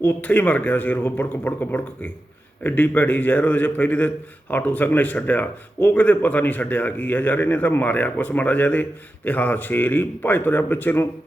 ਉੱਥੇ ਹੀ ਮਰ ਗਿਆ ਸ਼ੇਰ, ਉਹ ਬੜਕ ਬੜਕ ਬੜਕ ਕੇ। ਐਡੀ ਭੈੜੀ ਜ਼ਹਿਰ ਉਹਦੇ 'ਚ ਫੈਲੀ ਤੇ ਹਾਟੂ ਸਿੰਘ ਨੇ ਛੱਡਿਆ। ਉਹ ਕਿਤੇ ਪਤਾ ਨਹੀਂ ਛੱਡਿਆ ਕੀ ਹੈ ਯਾਰ, ਇਹਨੇ ਤਾਂ ਮਾਰਿਆ ਕੁਛ ਮਾੜਾ ਜਿਹਾ ਇਹਦੇ ਤੇ ਹਾਂ ਸ਼ੇਰ ਹੀ ਭਾਈ ਤੁਰਿਆ ਪਿੱਛੇ ਨੂੰ।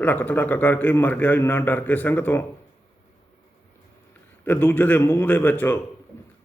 ਧੜਕ ਧੜਕ ਕਰਕੇ ਮਰ ਗਿਆ ਇੰਨਾ ਡਰ ਕੇ ਸਿੰਘ ਤੋਂ। ਤੇ ਦੂਜੇ ਦੇ ਮੂੰਹ ਦੇ ਵਿੱਚ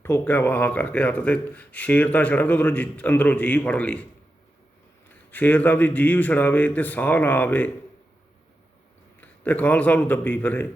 ਠੋਕਿਆ ਵਾਹ ਕਰਕੇ ਹੱਥ ਤੇ ਸ਼ੇਰ ਤਾਂ ਛੜਾ ਤੇ ਉਧਰੋਂ ਅੰਦਰੋਂ ਜੀਭ ਫੜ ਲਈ। ਸ਼ੇਰ ਦਾ ਉਹਦੀ ਜੀਭ ਛੜਾਵੇ ਤੇ ਸਾਹ ਨਾ ਆਵੇ ਤੇ ਖਾਲਸਾ ਨੂੰ ਦੱਬੀ ਫਿਰੇ।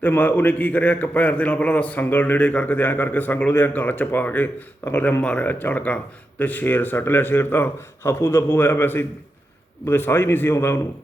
ਤੇ ਮੈਂ ਉਹਨੇ ਕੀ ਕਰਿਆ, ਇੱਕ ਪੈਰ ਦੇ ਨਾਲ ਪਹਿਲਾਂ ਤਾਂ ਸੰਗਲ ਨੇੜੇ ਕਰਕੇ ਤੇ ਐਂ ਕਰਕੇ ਸੰਗਲ ਉਹਦੇ ਗਲ ਚ ਪਾ ਕੇ ਸੰਗਲ ਦੇ ਮਾਰਿਆ ਝੜਕਾ ਤੇ ਸ਼ੇਰ ਸੱਟ ਲਿਆ, ਸ਼ੇਰ ਤਾਂ ਹਫੂ ਦਫੂ ਹੋਇਆ ਵੈਸੇ ਉਹਦੇ ਸਾਹ ਹੀ ਨਹੀਂ ਸੀ ਆਉਂਦਾ ਉਹਨੂੰ।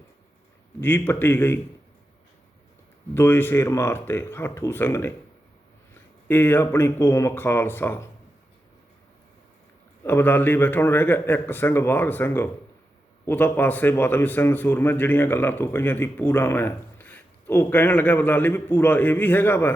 ਜੀ ਪੱਟੀ ਗਈ। ਦੋਏ ਸ਼ੇਰ ਮਾਰਤੇ, ਹਾਠੂ ਸਿੰਘ ਨੇ। ਇਹ ਆਪਣੀ ਕੌਮ ਖਾਲਸਾ। ਅਬਦਾਲੀ ਬੈਠਾ, ਹੁਣ ਰਹਿ ਗਿਆ ਇੱਕ ਸਿੰਘ ਬਾਘ ਸਿੰਘ। ਉਹ ਤਾਂ ਪਾਸੇ ਬਾਤ ਵੀ ਸਿੰਘ ਸੂਰਮੇ, ਜਿਹੜੀਆਂ ਗੱਲਾਂ ਤੂੰ ਕਹੀਆਂ ਸੀ, ਪੂਰਾ ਮੈਂ। ਉਹ ਕਹਿਣ ਲੱਗਾ ਬਦਾਲੀ ਵੀ ਪੂਰਾ ਇਹ ਵੀ ਹੈਗਾ ਵਾ,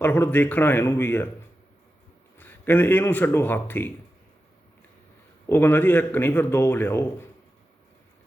ਪਰ ਹੁਣ ਦੇਖਣਾ ਇਹਨੂੰ ਵੀ ਹੈ ਕਹਿੰਦੇ ਇਹਨੂੰ ਛੱਡੋ ਹਾਥੀ। ਉਹ ਕਹਿੰਦਾ ਜੀ ਇੱਕ ਨਹੀਂ ਫਿਰ ਦੋ ਲਿਆਓ।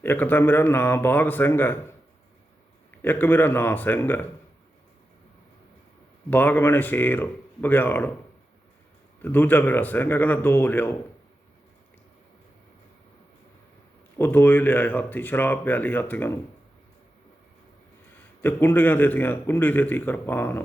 ਇੱਕ ਤਾਂ ਮੇਰਾ ਨਾਂ ਬਾਗ ਸਿੰਘ ਹੈ ਇੱਕ ਮੇਰਾ ਨਾਂ ਸਿੰਘ ਹੈ ਬਾਗ ਬਣੇ ਸ਼ੇਰ ਬਗਿਆੜ ਤੇ ਦੂਜਾ ਮੇਰਾ ਸਿੰਘ ਹੈ ਕਹਿੰਦਾ ਦੋ ਲਿਆਓ। ਉਹ ਦੋ ਹੀ ਲਿਆਏ ਹਾਥੀ, ਸ਼ਰਾਬ ਪਿਆਲੀ ਹਾਥੀਆਂ ਨੂੰ। ਤੇ ਕੁੰਡੀਆਂ ਦੇਤੀਆਂ, ਕੁੰਡੀ ਦੇਤੀ ਕਿਰਪਾਨ।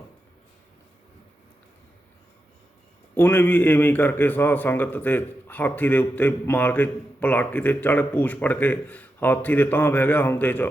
ਉਹਨੇ ਵੀ ਐਵੇਂ ਹੀ ਕਰਕੇ ਸਾਧ ਸੰਗਤ ਤੇ ਹਾਥੀ ਦੇ ਉੱਤੇ ਮਾਰ ਕੇ, ਪਲਾਕੀ ਤੇ ਚੜ ਪੂਛ ਪੜ ਕੇ ਹਾਥੀ ਦੇ ਤਾਂ ਬਹਿ ਗਿਆ ਹੁੰਦੇ ਚ।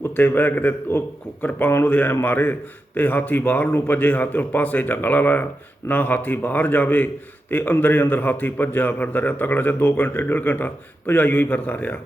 ਉੱਤੇ ਬਹਿ ਕੇ ਤੇ ਉਹ ਕਿਰਪਾਨ ਉਹਦੇ ਐ ਮਾਰੇ ਤੇ ਹਾਥੀ ਬਾਹਰ ਨੂੰ ਭੱਜੇ, ਹਾਥੀ ਉਹ ਪਾਸੇ ਜੰਗਲਾ ਲਾਇਆ। ਨਾ ਹਾਥੀ ਬਾਹਰ ਜਾਵੇ ਤੇ ਅੰਦਰੇ ਅੰਦਰ ਹਾਥੀ ਭੱਜਿਆ ਫਿਰਦਾ ਰਿਹਾ। ਤਕੜਾ ਜਿਹਾ 2 ਘੰਟੇ, ਡੇਢ ਘੰਟਾ ਭਜਾਈ ਹੋਈ ਫਿਰਦਾ ਰਿਹਾ।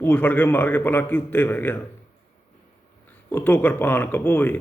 ਪੂਛ ਫੜ ਕੇ ਮਾਰ ਕੇ ਪਲਾਕੀ ਉੱਤੇ ਬਹਿ ਗਿਆ। ਉਤੋਂ ਕਿਰਪਾਨ ਕਬੋਏ,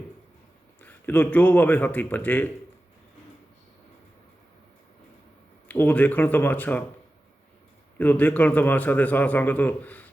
ਜਦੋਂ ਚੋਹ ਆਵੇ ਹਾਥੀ ਭੱਜੇ। ਉਹ ਦੇਖਣ ਤਮਾਸ਼ਾ, ਜਦੋਂ ਦੇਖਣ ਤਮਾਸ਼ਾ ਦੇ ਸਾਧ ਸੰਗਤ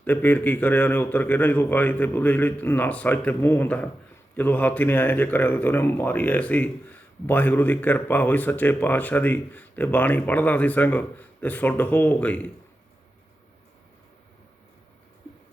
ਤੇ ਫੇਰ ਕੀ ਕਰਿਆ ਨੇ, ਉਤਰ ਕੇ ਨਾ ਜਦੋਂ ਆਈ ਤੇ ਉਹਦੇ ਜਿਹੜੇ ਨਾਸਾ ਇੱਥੇ ਮੂੰਹ ਹੁੰਦਾ, ਜਦੋਂ ਹਾਥੀ ਨੇ ਆਇਆ ਜੇ ਕਰਿਆ ਤੇ ਉਹਨੇ ਮਾਰੀ ਐਸੀ ਵਾਹਿਗੁਰੂ ਦੀ ਕਿਰਪਾ ਹੋਈ ਸੱਚੇ ਪਾਤਸ਼ਾਹ ਦੀ ਤੇ ਬਾਣੀ ਪੜ੍ਹਦਾ ਸੀ ਸਿੰਘ ਤੇ ਸੁੱਡ ਹੋ ਗਈ।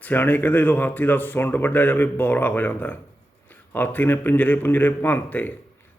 ਸਿਆਣੇ ਕਹਿੰਦੇ ਜਦੋਂ ਹਾਥੀ ਦਾ ਸੁੰਡ ਵੱਢਿਆ ਜਾਵੇ, ਬੌਰਾ ਹੋ ਜਾਂਦਾ। ਹਾਥੀ ਨੇ ਪਿੰਜਰੇ ਪੁੰਜਰੇ ਭੰਨਤੇ।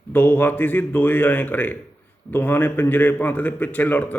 ਦੋ ਹਾਥੀ ਸੀ, ਦੋਏ ਐਂ ਕਰੇ। ਦੋਹਾਂ ਨੇ ਪਿੰਜਰੇ ਭੰਨਤੇ ਤੇ ਪਿੱਛੇ ਲੜਤ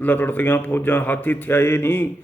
ਲੜਤੀਆਂ ਫੌਜਾਂ, ਹਾਥੀ ਥਿਆਏ ਨਹੀਂ।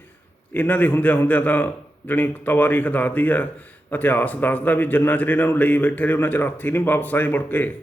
ਇਹਨਾਂ ਦੇ ਹੁੰਦਿਆਂ ਹੁੰਦਿਆਂ ਤਾਂ ਜਣੀ ਤਵਾਰੀਖ ਦੱਸਦੀ ਹੈ ਇਤਿਹਾਸ ਦੱਸਦਾ ਵੀ ਜਿੰਨਾ ਚਿਰ ਇਹਨਾਂ ਨੂੰ ਲਈ ਬੈਠੇ ਰਹੇ, ਉਹਨਾਂ ਚਿਰ ਹਾਥੀ ਨਹੀਂ ਵਾਪਸ ਆਏ ਮੁੜ ਕੇ।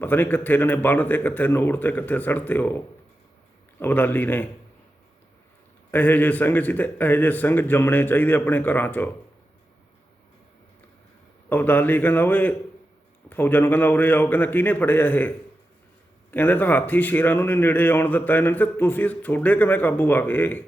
ਪਤਾ ਨਹੀਂ ਕਿੱਥੇ ਇਹਨਾਂ ਨੇ ਬੰਨ ਤੇ, ਕਿੱਥੇ ਨੋੜ ਤੇ, ਕਿੱਥੇ ਸੜ ਤੇ ਉਹ ਅਬਦਾਲੀ ਨੇ। ਇਹੋ ਜਿਹੇ ਸਿੰਘ ਸੀ ਤੇ ਇਹੋ ਜਿਹੇ ਸਿੰਘ ਜੰਮਣੇ ਚਾਹੀਦੇ ਆਪਣੇ ਘਰਾਂ 'ਚ। ਅਬਦਾਲੀ ਕਹਿੰਦਾ ਓਏ, ਫੌਜਾਂ ਨੂੰ ਕਹਿੰਦਾ ਉਰੇ ਆਓ, ਕਹਿੰਦਾ ਕਿਹਨੇ ਫੜਿਆ ਇਹ? ਕਹਿੰਦੇ ਤਾਂ ਹਾਥੀ ਸ਼ੇਰਾਂ ਨੂੰ ਨਹੀਂ ਨੇੜੇ ਆਉਣ ਦਿੱਤਾ ਇਹਨਾਂ ਨੇ, ਤੇ ਤੁਸੀਂ ਤੁਹਾਡੇ ਕਿਵੇਂ ਕਾਬੂ ਆ ਗਏ?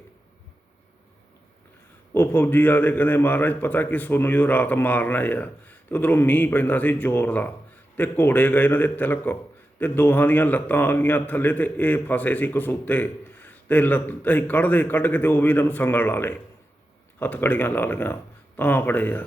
ਉਹ ਫੌਜੀ ਆਦੇ ਕਹਿੰਦੇ, ਮਹਾਰਾਜ, ਪਤਾ ਕਿ ਸੋਨੂੰ ਜਦੋਂ ਰਾਤ ਮਾਰਨਾ ਆ, ਤੇ ਉਧਰੋਂ ਮੀਂਹ ਪੈਂਦਾ ਸੀ ਜ਼ੋਰ ਦਾ, ਤੇ ਘੋੜੇ ਗਏ ਇਹਨਾਂ ਦੇ ਤਿਲਕ, ਤੇ ਦੋਹਾਂ ਦੀਆਂ ਲੱਤਾਂ ਆ ਗਈਆਂ ਥੱਲੇ ਤੇ ਇਹ ਫਸੇ ਸੀ ਕਸੂਤੇ। ਤੇ ਲੱਤ ਅਸੀਂ ਕੱਢਦੇ, ਕੱਢ ਕੇ ਤੇ ਉਹ ਵੀ ਇਹਨਾਂ ਨੂੰ ਸੰਗਲ ਲਾ ਲਏ। ਹੱਥ ਕੜੀਆਂ ਲਾ ਲਈਆਂ, ਤਾਂ ਫੜੇ ਆ।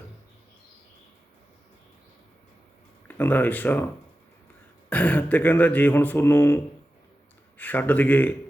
ਕਹਿੰਦਾ, ਅੱਛਾ। ਤੇ ਕਹਿੰਦਾ, ਜੇ ਹੁਣ ਤੁਹਾਨੂੰ ਛੱਡ ਦਈਏ।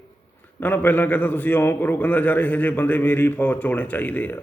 ਨਾ ਨਾ, ਪਹਿਲਾਂ ਕਹਿੰਦਾ, ਤੁਸੀਂ ਇਉਂ ਕਰੋ। ਕਹਿੰਦਾ, ਯਾਰ, ਇਹੋ ਜਿਹੇ ਬੰਦੇ ਮੇਰੀ ਫੌਜ 'ਚ ਹੋਣੇ ਚਾਹੀਦੇ ਆ।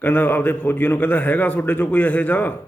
ਕਹਿੰਦਾ, ਆਪਦੇ ਫੌਜੀ ਨੂੰ ਕਹਿੰਦਾ, ਹੈਗਾ ਤੁਹਾਡੇ 'ਚੋਂ ਕੋਈ ਇਹੋ ਜਿਹਾ?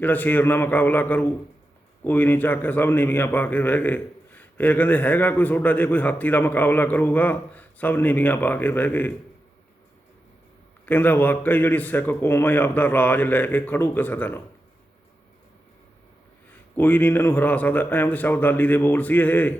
ਜਿਹੜਾ ਸ਼ੇਰ ਨਾਲ ਮੁਕਾਬਲਾ ਕਰੂ। ਕੋਈ ਨਹੀਂ, ਚੱਕ ਕੇ ਸਭ ਨੀਵੀਆਂ ਪਾ ਕੇ ਬਹਿ ਗਏ। ਫਿਰ ਕਹਿੰਦੇ ਹੈਗਾ ਕੋਈ ਤੁਹਾਡਾ ਜੇ ਕੋਈ ਹਾਥੀ ਦਾ ਮੁਕਾਬਲਾ ਕਰੂਗਾ, ਸਭ ਨੀਵੀਆਂ ਪਾ ਕੇ ਬਹਿ ਗਏ। ਕਹਿੰਦਾ ਵਾਕਈ ਜਿਹੜੀ ਸਿੱਖ ਕੌਮ ਹੈ ਆਪਦਾ ਰਾਜ ਲੈ ਕੇ ਖੜੂ ਕਿਸੇ ਦਿਨ। ਕੋਈ ਨਹੀਂ ਇਹਨਾਂ ਨੂੰ ਹਰਾ ਸਕਦਾ। ਅਹਿਮਦ ਸ਼ਾਹ ਅਬਦਾਲੀ ਦੇ ਬੋਲ ਸੀ ਇਹ,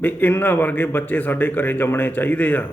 ਵੀ ਇਹਨਾਂ ਵਰਗੇ ਬੱਚੇ ਸਾਡੇ ਘਰੇ ਜੰਮਣੇ ਚਾਹੀਦੇ ਆ।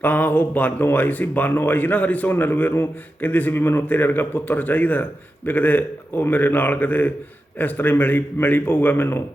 ਤਾਂ ਉਹ ਬਾਨੋਂ ਆਈ ਸੀ, ਬਾਨੋਂ ਆਈ ਸੀ ਨਾ ਹਰੀ ਸੋਹ ਨਲਵੇ ਨੂੰ। ਕਹਿੰਦੀ ਸੀ ਵੀ ਮੈਨੂੰ ਤੇਰੇ ਵਰਗਾ ਪੁੱਤਰ ਚਾਹੀਦਾ। ਵੀ ਕਦੇ ਉਹ ਮੇਰੇ ਨਾਲ ਕਦੇ ਇਸ ਤਰ੍ਹਾਂ ਮਿਲੀ ਮਿਲੀ ਪਊਗਾ ਮੈਨੂੰ।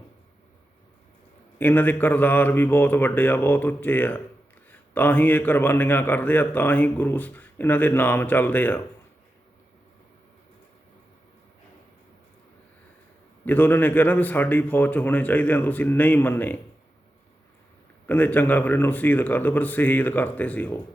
ਇਹਨਾਂ ਦੇ ਕਰਦਾਰ ਵੀ ਬਹੁਤ ਵੱਡੇ ਆ, ਬਹੁਤ ਉੱਚੇ ਆ। ਤਾਂ ਹੀ ਇਹ ਕੁਰਬਾਨੀਆਂ ਕਰਦੇ ਆ, ਤਾਂ ਹੀ ਗੁਰੂ ਇਹਨਾਂ ਦੇ ਨਾਮ ਚੱਲਦੇ ਆ। ਜਦੋਂ ਉਹਨਾਂ ਨੇ ਕਿਹਾ ਨਾ ਵੀ ਸਾਡੀ ਫੌਜ 'ਚ ਹੋਣੇ ਚਾਹੀਦੇ ਆ, ਤੁਸੀਂ ਨਹੀਂ ਮੰਨੇ। ਕਹਿੰਦੇ ਚੰਗਾ ਫਿਰ ਇਹਨੂੰ ਸ਼ਹੀਦ ਕਰ ਦਿਓ ਪਰ ਸ਼ਹੀਦ ਕਰਤੇ ਸੀ ਉਹ।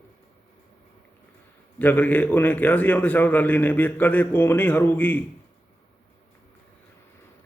ਜਗਰ ਕੇ ਉਹਨੇ ਕਿਹਾ ਸੀ ਅਹਿਮਦ ਸ਼ਾਹ ਅਬਦਾਲੀ ਨੇ ਵੀ ਕਦੇ ਕੌਮ ਨਹੀਂ ਹਰੂਗੀ।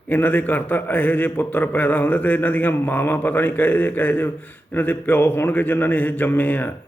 ਇਹਨਾਂ ਦੇ ਘਰ ਤਾਂ ਇਹੋ ਜਿਹੇ ਪੁੱਤਰ ਪੈਦਾ ਹੁੰਦੇ ਤੇ ਇਹਨਾਂ ਦੀਆਂ ਮਾਵਾਂ ਪਤਾ ਨਹੀਂ ਕਹੇ ਜੇ ਕਹੇ ਜੇ ਇਹਨਾਂ ਦੇ ਪਿਓ ਹੋਣਗੇ ਜਿਨ੍ਹਾਂ ਨੇ ਇਹ ਜੰਮੇ ਆ।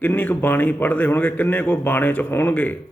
ਕਿੰਨੀ ਕੁ ਬਾਣੀ ਪੜ੍ਹਦੇ ਹੋਣਗੇ, ਕਿੰਨੇ ਕੋ ਬਾਣੇ 'ਚ ਹੋਣਗੇ।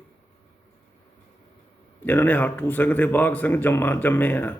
ਜਿਨ੍ਹਾਂ ਨੇ ਹਾਟੂ ਸਿੰਘ ਤੇ ਬਾਗ ਸਿੰਘ ਜੰਮਾ ਜੰਮੇ ਆ।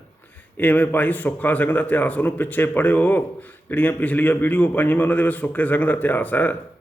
ਐਵੇਂ ਭਾਈ ਸੁੱਖਾ ਸਿੰਘ ਦਾ ਇਤਿਹਾਸ ਉਹਨੂੰ ਪਿੱਛੇ ਪੜਿਓ ਜਿਹੜੀਆਂ ਪਿਛਲੀਆਂ ਵੀਡੀਓ ਪਾਈਆਂ ਮੈਂ ਉਹਨਾਂ ਦੇ ਵਿੱਚ ਸੁੱਖੇ ਸਿੰਘ ਦਾ ਇਤਿਹਾਸ ਹੈ।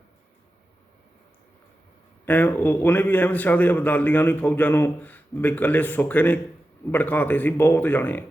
ਐ ਉਹ- ਉਹਨੇ ਵੀ ਅਹਿਮਦ ਸ਼ਾਹ ਦੇ ਅਬਦਾਲੀਆਂ ਨੂੰ ਫੌਜਾਂ ਨੂੰ ਵੀ ਇਕੱਲੇ ਸੁੱਖੇ ਨੇ ਭੜਕਾਤੇ ਸੀ, ਬਹੁਤ ਜਾਣੇ।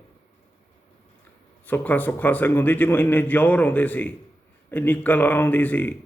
ਸੁੱਖਾ ਸੁੱਖਾ ਸਿੰਘ ਹੁੰਦੀ ਜਿਹਨੂੰ ਇੰਨੇ ਜ਼ੋਰ ਆਉਂਦੇ ਸੀ, ਇੰਨੀ ਕਲਾ ਆਉਂਦੀ ਸੀ।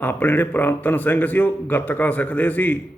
ਆਪਣੇ ਜਿਹੜੇ ਪ੍ਰਾਂਤਨ ਸਿੰਘ ਸੀ, ਉਹ ਗੱਤਕਾ ਸਿੱਖਦੇ ਸੀ।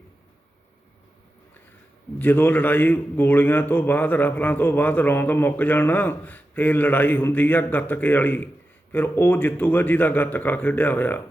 ਜਦੋਂ ਲੜਾਈ ਗੋਲੀਆਂ ਤੋਂ ਬਾਅਦ, ਰਫਲਾਂ ਤੋਂ ਬਾਅਦ ਰੌਂਦ ਮੁੱਕ ਜਾਣਾ, ਫਿਰ ਲੜਾਈ ਹੁੰਦੀ ਆ ਗੱਤਕੇ ਵਾਲੀ। ਫਿਰ ਉਹ ਜਿੱਤੂਗਾ ਜਿਹਦਾ ਗੱਤਕਾ ਖੇਡਿਆ ਹੋਇਆ।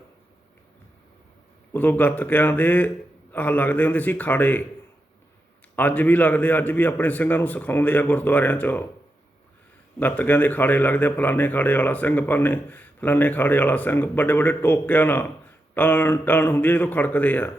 ਉਦੋਂ ਗੱਤਕਿਆਂ ਦੇ ਆਹ ਲੱਗਦੇ ਹੁੰਦੇ ਸੀ ਖਾੜੇ। ਅੱਜ ਵੀ ਲੱਗਦੇ ਅੱਜ ਵੀ ਆਪਣੇ ਸਿੰਘਾਂ ਨੂੰ ਸਿਖਾਉਂਦੇ ਆ ਗੁਰਦੁਆਰਿਆਂ 'ਚ। ਗੱਤਕਿਆਂ ਦੇ ਖਾੜੇ ਲੱਗਦੇ ਆ, ਫਲਾਣੇ ਖਾੜੇ ਵਾਲਾ ਸਿੰਘ ਪਾਣੇ ਫਲਾਣੇ ਖਾੜੇ ਵਾਲਾ ਸਿੰਘ ਵੱਡੇ ਵੱਡੇ ਟੋਕਿਆਂ ਨਾਲ ਟਣ ਟਣ ਹੁੰਦੀ ਆ ਜਦੋਂ ਖੜਕਦੇ ਆ।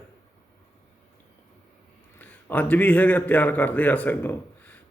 ਅੱਜ ਵੀ ਹੈਗੇ ਤਿਆਰ ਕਰਦੇ ਆ ਸਿੰਘ।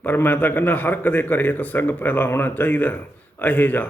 ਪਰ ਮੈਂ ਤਾਂ ਕਹਿੰਦਾ ਹਰ ਕਦੇ ਘਰੇ ਇੱਕ ਸਿੰਘ ਪੈਦਾ ਹੋਣਾ ਚਾਹੀਦਾ ਇਹੇ ਜਾ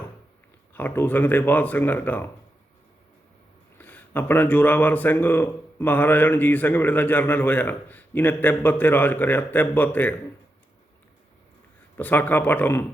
ਹਾਟੂ ਸਿੰਘ ਦੇ ਬਾਅਦ ਸਿੰਘ ਵਰਗਾ। ਆਪਣਾ ਜੋਰਾਵਰ ਸਿੰਘ, ਮਹਾਰਾਜਾ ਰਣਜੀਤ ਸਿੰਘ ਵੇਲੇ ਦਾ ਜਰਨਲ ਹੋਇਆ। ਜਿਹਨੇ ਤਿੱਬਤ ਤੇ ਰਾਜ ਕਰਿਆ ਤਿੱਬਤ ਤੇ ਪਸਾਕਾਪਟਮ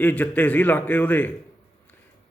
ਇਹ ਜਿੱਤੇ ਸੀ ਇਲਾਕੇ ਉਹਦੇ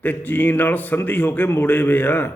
ਤੇ ਚੀਨ ਨਾਲ ਸੰਧੀ ਹੋ ਕੇ ਮੋੜੇ ਵੇ ਆ।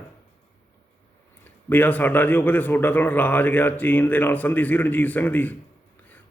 ਵੀ ਆ ਸਾਡਾ ਜੀ, ਉਹ ਕਹਿੰਦੇ ਸੋਡਾ ਤੋਂ ਰਾਜ ਗਿਆ, ਚੀਨ ਦੇ ਨਾਲ ਸੰਧੀ ਸੀ ਰਣਜੀਤ ਸਿੰਘ ਦੀ।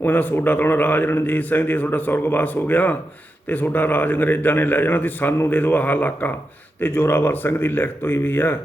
ਉਹਦਾ ਸੋਡਾ ਤੋਂ ਰਾਜ ਰਣਜੀਤ ਸਿੰਘ ਦੀ ਤੁਹਾਡਾ ਸਵਰਗਵਾਸ ਹੋ ਗਿਆ ਤੇ ਤੁਹਾਡਾ ਰਾਜ ਅੰਗਰੇਜ਼ਾਂ ਨੇ ਲੈ ਜਾਣਾ ਸੀ ਸਾਨੂੰ ਦੇ ਦਿਓ ਆਹ ਇਲਾਕਾ। ਤੇ ਜੋਰਾਵਰ ਸਿੰਘ ਦੀ ਲਿਖਤ ਹੋਈ ਵੀ ਆ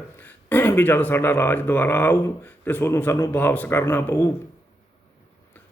ਵੀ ਜਦ ਸਾਡਾ ਰਾਜ ਦੁਬਾਰਾ ਆਊ ਤੇ ਸੋਨੂੰ ਸਾਨੂੰ ਵਾਪਸ ਕਰਨਾ ਪਊ,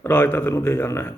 ਰਾਜ ਤਾਂ ਤੈਨੂੰ ਦੇ ਜਾਣਾ ਹੈ।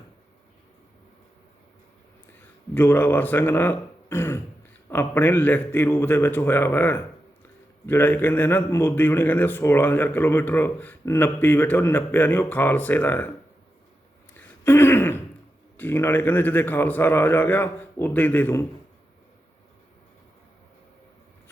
ਜੋਰਾਵਰ ਸਿੰਘ ਨਾ ਆਪਣੇ ਲਿਖਤੀ ਰੂਪ ਦੇ ਵਿੱਚ ਹੋਇਆ ਵਾ, ਜਿਹੜਾ ਇਹ ਕਹਿੰਦੇ ਨਾ, ਮੋਦੀ ਹੁਣੇ ਕਹਿੰਦੇ 16000 ਕਿਲੋਮੀਟਰ ਨੱਪੀ ਬੈਠੇ, ਉਹ ਨੱਪਿਆ ਨਹੀਂ, ਉਹ ਖਾਲਸੇ ਦਾ ਹੈ। ਚੀਨ ਵਾਲੇ ਕਹਿੰਦੇ ਜਦੇ ਖਾਲਸਾ ਰਾਜ ਆ ਗਿਆ, ਉਦੋਂ ਹੀ ਦੇ ਦੂੰ।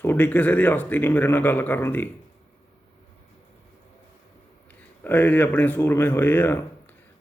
ਤੁਹਾਡੀ ਕਿਸੇ ਦੀ ਆਸਤੀ ਨਹੀਂ ਮੇਰੇ ਨਾਲ ਗੱਲ ਕਰਨ ਦੀ। ਇਹ ਜੇ ਆਪਣੇ ਸੂਰਮੇ ਹੋਏ ਆ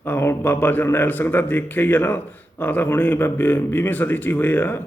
ਆ ਹੁਣ ਬਾਬਾ ਜਰਨੈਲ ਸਿੰਘ ਦਾ ਦੇਖਿਆ ਹੀ ਆ ਨਾ ਆ ਤਾਂ ਹੁਣੇ 20ਵੀਂ ਸਦੀ ਚ ਹੀ ਹੋਏ ਆ।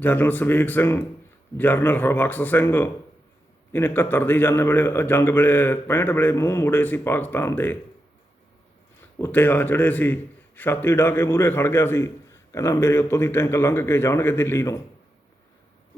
ਜਰਨਲ ਸਵੇਗ ਸਿੰਘ, ਜਰਨਲ ਹਰਬਖਸ਼ ਸਿੰਘ, ਇਹਨੇ 71 ਦੀ ਜੰਨ ਵੇਲੇ, ਜੰਗ ਵੇਲੇ 65 ਵੇਲੇ ਮੂੰਹ ਮੋੜੇ ਸੀ ਪਾਕਿਸਤਾਨ ਦੇ। ਉੱਤੇ ਆ ਚੜੇ ਸੀ, ਛਾਤੀ ਢਾ ਕੇ ਮੂਰੇ ਖੜ ਗਿਆ ਸੀ। ਕਹਿੰਦਾ ਮੇਰੇ ਉੱਤੋਂ ਦੀ ਟੈਂਕ ਲੰਘ ਕੇ ਜਾਣਗੇ ਦਿੱਲੀ ਨੂੰ।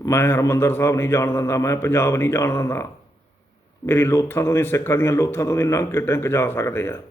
ਮੈਂ ਹਰਮੰਦਰ ਸਾਹਿਬ ਨਹੀਂ ਜਾਣ ਦਿੰਦਾ, ਮੈਂ ਪੰਜਾਬ ਨਹੀਂ ਜਾਣ ਦਿੰਦਾ। ਮੇਰੀ ਲੋਥਾਂ ਤੋਂ ਦੀ ਸਿੱਖਾਂ ਦੀਆਂ ਲੋਥਾਂ ਤੋਂ ਦੀ ਲੰਘ ਕੇ ਟੈਂਕ ਜਾ ਸਕਦੇ ਆ।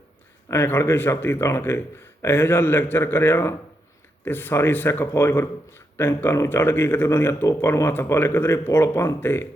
ਐਂ ਖੜ ਕੇ ਛਾਤੀ ਤਾਣ ਕੇ। ਇਹੋ ਜਿਹਾ ਲੈਕਚਰ ਕਰਿਆ ਤੇ ਸਾਰੀ ਸਿੱਖ ਫੌਜ ਫਿਰ ਟੈਂਕਾਂ ਨੂੰ ਚੜ ਗਈ, ਕਿਤੇ ਉਹਨਾਂ ਦੀਆਂ ਤੋਪਾਂ ਨੂੰ ਹੱਥ ਪਾ ਲਏ, ਕਿਧਰੇ ਪੁਲ ਭੰਤੇ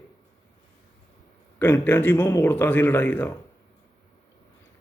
ਘੰਟਿਆਂ 'ਚ ਮੂੰਹ ਮੋੜਤਾ ਸੀ ਲੜਾਈ ਦਾ।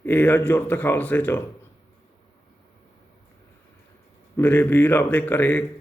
ਇਹ ਆ ਜੁਰਤ ਖਾਲਸੇ 'ਚ। ਮੇਰੇ ਵੀਰ ਆਪਦੇ ਘਰੇ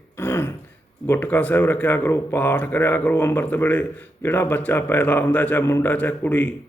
ਗੁਟਕਾ ਸਾਹਿਬ ਰੱਖਿਆ ਕਰੋ, ਪਾਠ ਕਰਿਆ ਕਰੋ ਅੰਮ੍ਰਿਤ ਵੇਲੇ। ਜਿਹੜਾ ਬੱਚਾ ਪੈਦਾ ਹੁੰਦਾ, ਚਾਹੇ ਮੁੰਡਾ, ਚਾਹੇ ਕੁੜੀ,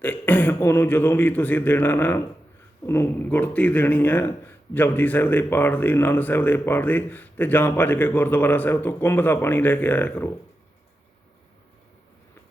ਤੇ ਉਹਨੂੰ ਜਦੋਂ ਵੀ ਤੁਸੀਂ ਦੇਣਾ ਨਾ, ਉਹਨੂੰ ਗੁੜਤੀ ਦੇਣੀ ਹੈ, ਜਪਜੀ ਸਾਹਿਬ ਦੇ ਪਾਠ ਦੀ, ਆਨੰਦ ਸਾਹਿਬ ਦੇ ਪਾਠ ਦੀ, ਤੇ ਜਾਂ ਭੱਜ ਕੇ ਗੁਰਦੁਆਰਾ ਸਾਹਿਬ ਤੋਂ ਕੁੰਭ ਦਾ ਪਾਣੀ ਲੈ ਕੇ ਆਇਆ ਕਰੋ।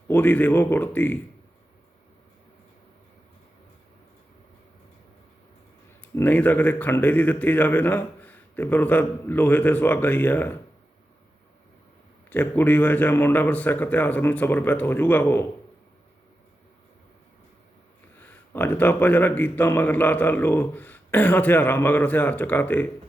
ਉਹਦੀ ਦੇਵੋ ਗੁੜਤੀ। ਨਹੀਂ ਤਾਂ ਕਦੇ ਖੰਡੇ ਦੀ ਦਿੱਤੀ ਜਾਵੇ ਨਾ ਤੇ ਫਿਰ ਉਹ ਤਾਂ ਲੋਹੇ ਤੇ ਸੁਹਾਗਾ ਹੀ ਆ। ਚਾਹੇ ਕੁੜੀ ਹੋਏ, ਚਾਹੇ ਮੁੰਡਾ, ਪਰ ਸਿੱਖ ਇਤਿਹਾਸ ਨੂੰ ਸਬਰਪਿਤ ਹੋ ਜਾਊਗਾ ਉਹ। ਅੱਜ ਤਾਂ ਆਪਾਂ ਜਰਾ ਗੀਤਾਂ ਮਗਰ ਲਾਤਾ, ਲੋ, ਹਥਿਆਰਾਂ ਮਗਰ ਹਥਿਆਰ ਚਕਾਤੇ।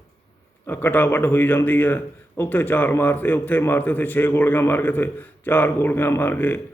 ਆ ਕਟਾ ਵੱਢ ਹੋਈ ਜਾਂਦੀ ਹੈ ਉੱਥੇ ਚਾਰ ਮਾਰਤੇ, ਉੱਥੇ ਮਾਰਤੇ, ਉੱਥੇ ਛੇ ਗੋਲੀਆਂ ਮਾਰ ਕੇ, ਉੱਥੇ ਚਾਰ ਗੋਲੀਆਂ ਮਾਰ ਕੇ।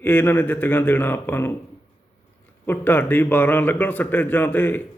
ਇਹ ਇਹਨਾਂ ਨੇ ਦਿੱਤੀਆਂ ਦੇਣਾ ਆਪਾਂ ਨੂੰ। ਉਹ ਢਾਡੀ 12 ਲੱਗਣ ਸਟੇਜਾਂ ਤੇ।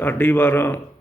ਢਾਡੀ 12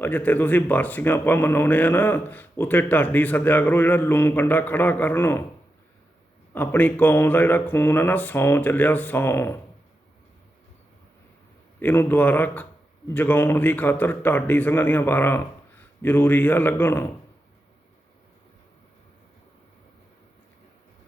ਆ ਜਿੱਥੇ ਤੁਸੀਂ ਵਰਸ਼ੀਆਂ ਆਪਾਂ ਮਨਾਉਨੇ ਆ ਨਾ, ਉੱਥੇ ਢਾਡੀ ਸੱਦਿਆ ਕਰੋ, ਜਿਹੜਾ ਲੂੰ ਕੰਡਾ ਖੜਾ ਕਰਨ। ਆਪਣੀ ਕੌਮ ਦਾ ਜਿਹੜਾ ਖੂਨ ਆ ਨਾ, ਸੌ ਚੱਲਿਆ, ਸੌ। ਇਹਨੂੰ ਦੁਬਾਰਾ ਜਗਾਉਣ ਦੀ ਖਾਤਰ ਢਾਡੀ ਸਿੰਘਾਂ ਦੀਆਂ 12 ਜ਼ਰੂਰੀ ਆ ਲੱਗਣ।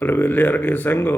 ਰਵੇਲੇ ਵਰਗੇ ਸਿੰਘ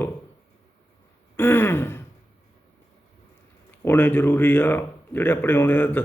ਉਹਨੇ ਜ਼ਰੂਰੀ ਆ, ਜਿਹੜੇ ਆਪਣੇ ਆਉਂਦੇ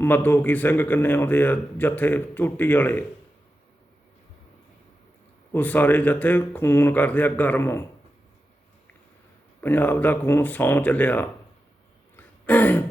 ਆ ਕੀ ਸਿੰਘ ਕਿੰਨੇ ਆਉਂਦੇ ਆ, ਜੱਥੇ ਝੂਟੀ ਵਾਲੇ। ਉਹ ਸਾਰੇ ਜੱਥੇ ਖੂਨ ਕਰਦੇ ਆ ਗਰਮ। ਪੰਜਾਬ ਦਾ ਖੂਨ ਸੌ ਚੱਲਿਆ।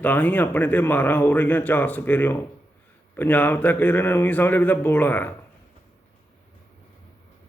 ਤਾਂ ਹੀ ਆਪਣੇ ਤੇ ਮਾਰਾਂ ਹੋ ਰਹੀਆਂ ਚਾਰ ਸਪੇਰਿਓ। ਪੰਜਾਬ ਤਾਂ ਕਹਿ ਰਹੇ ਨੇ ਉਹੀ ਸਮਝ ਲਿਆ ਵੀ ਤਾਂ ਬੋਲਾ ਹੈ।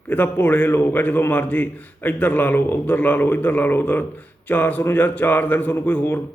ਇਹ ਤਾਂ ਭੋਲੇ ਲੋਕ ਆ, ਜਦੋਂ ਮਰਜ਼ੀ ਇੱਧਰ ਲਾ ਲਓ, ਉੱਧਰ ਲਾ ਲਓ, ਇੱਧਰ ਲਾ ਲਓ ਉੱਧਰ 400 ਨੂੰ ਜਾਂ 4 ਦਿਨ ਤੁਹਾਨੂੰ ਕੋਈ ਹੋਰ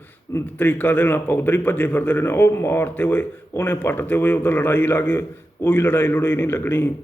ਤਰੀਕਾ ਦੇ ਨਾਲ ਆਪਾਂ ਉੱਧਰ ਹੀ ਭੱਜੇ ਫਿਰਦੇ ਰਹਿਣਾ ਉਹ ਮਾਰਤੇ ਹੋਏ, ਉਹਨੇ ਪੱਟਤੇ ਹੋਏ, ਉੱਧਰ ਲੜਾਈ ਲਾ ਕੇ ਕੋਈ ਲੜਾਈ ਲੜਾਈ ਨਹੀਂ ਲੱਗਣੀ।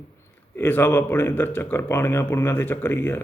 ਇਹ ਸਭ ਆਪਣੇ ਇੱਧਰ ਚੱਕਰ ਪਾਣੀਆਂ ਪੁਣੀਆਂ ਦੇ ਚੱਕਰ ਹੀ ਹੈ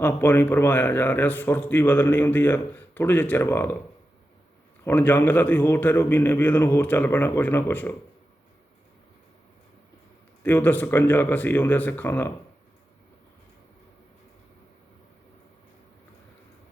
ਆਪਾਂ ਨਹੀਂ ਪਰਵਾਇਆ ਜਾ ਰਿਹਾ, ਸੁਰਤੀ ਬਦਲਣੀ ਹੁੰਦੀ ਹੈ ਥੋੜੇ ਜਿਹੇ ਚਿਰ ਬਾਅਦ। ਹੁਣ ਜੰਗ ਦਾ ਤੁਸੀਂ ਹੋਰ ਠਹਿਰੋ, ਮਹੀਨੇ ਵੀ ਇਹਨੂੰ ਹੋਰ ਚੱਲ ਪੈਣਾ, ਕੁਛ ਨਾ ਕੁਛ। ਤੇ ਉਧਰ ਸਕੰਜਾ ਕਸੀ ਆਉਂਦੇ ਆ ਸਿੱਖਾਂ ਦਾ।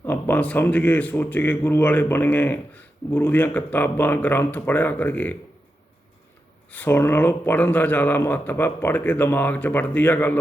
ਆਪਾਂ ਸਮਝ ਗਏ, ਸੋਚ ਗਏ, ਗੁਰੂ ਵਾਲੇ ਬਣ ਗਏ, ਗੁਰੂ ਦੀਆਂ ਕਿਤਾਬਾਂ, ਗ੍ਰੰਥ ਪੜਿਆ ਕਰੀਏ। ਸੁਣਨ ਨਾਲੋਂ ਪੜਨ ਦਾ ਜ਼ਿਆਦਾ ਮਹੱਤਵ ਆ ਪੜ ਕੇ ਦਿਮਾਗ 'ਚ ਵੜਦੀ ਆ ਗੱਲ।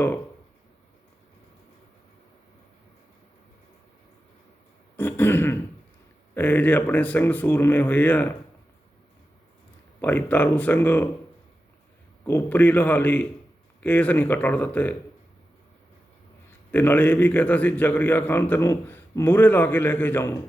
ਇਹ ਜੇ ਆਪਣੇ ਸਿੰਘ ਸੂਰਮੇ ਹੋਏ ਆ, ਭਾਈ ਤਾਰੂ ਸਿੰਘ, ਕੋਪਰੀ, ਲੋਹਾਲੀ, ਕੇਸ ਨਹੀਂ ਕੱਟਣ ਦਿੱਤੇ। ਤੇ ਨਾਲੇ ਇਹ ਵੀ ਕਹਤਾ ਸੀ ਜਕਰੀਆ ਖਾਨ ਤੈਨੂੰ ਮੂਹਰੇ ਲਾ ਕੇ ਲੈ ਕੇ ਜਾਊਂ।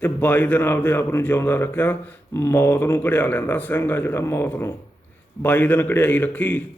ਤੇ 22 ਦਿਨ ਆਪਦੇ ਆਪ ਨੂੰ ਜਿਉਂਦਾ ਰੱਖਿਆ, ਮੌਤ ਨੂੰ ਘੜਿਆ ਲੈਂਦਾ, ਸਿੰਘ ਆ ਜਿਹੜਾ ਮੌਤ ਨੂੰ। 22 ਦਿਨ ਘੜਿਆਈ ਰੱਖੀ।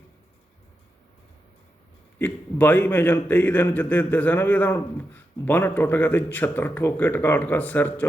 ਇੱਕ 22 ਮੈਂ ਜਨ 23 ਦਿਨ ਜਿੱਦੇ ਦੱਸਿਆ ਨਾ ਵੀ ਇਹਦਾ ਹੁਣ ਬੰਨ ਟੁੱਟ ਗਿਆ ਤੇ 76 ਠੋਕੇ, ਟਕਾ ਟਕਾ ਸਿਰ 'ਚ,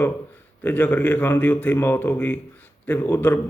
ਤੇ ਜਕਰੀਏ ਖਾਨ ਦੀ ਉੱਥੇ ਹੀ ਮੌਤ ਹੋ ਗਈ। ਤੇ ਉਧਰ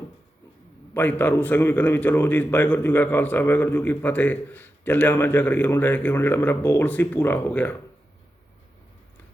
ਭਾਈ ਤਾਰੂ ਸਿੰਘ ਵੀ ਕਹਿੰਦੇ ਵੀ ਚਲੋ ਜੀ, ਵਾਹਿਗੁਰੂ ਜੀ ਕਾ ਖਾਲਸਾ, ਵਾਹਿਗੁਰੂ ਜੀ ਕੀ ਫਤਿਹ। ਚੱਲਿਆ ਮੈਂ ਜਗਰੀਏ ਨੂੰ ਲੈ ਕੇ, ਹੁਣ ਜਿਹੜਾ ਮੇਰਾ ਬੋਲ ਸੀ ਪੂਰਾ ਹੋ ਗਿਆ।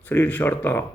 ਸਰੀਰ ਛੱਡਤਾ।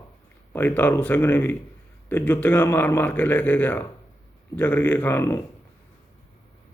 ਭਾਈ ਤਾਰੂ ਸਿੰਘ ਨੇ ਵੀ ਤੇ ਜੁੱਤੀਆਂ ਮਾਰ ਮਾਰ ਕੇ ਲੈ ਕੇ ਗਿਆ ਜਗਰੀਏ ਖਾਨ ਨੂੰ।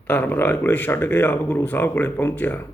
ਧਰਮਰਾਜ ਕੋਲੇ ਛੱਡ ਕੇ ਆਪ ਗੁਰੂ ਸਾਹਿਬ ਕੋਲੇ ਪਹੁੰਚਿਆ।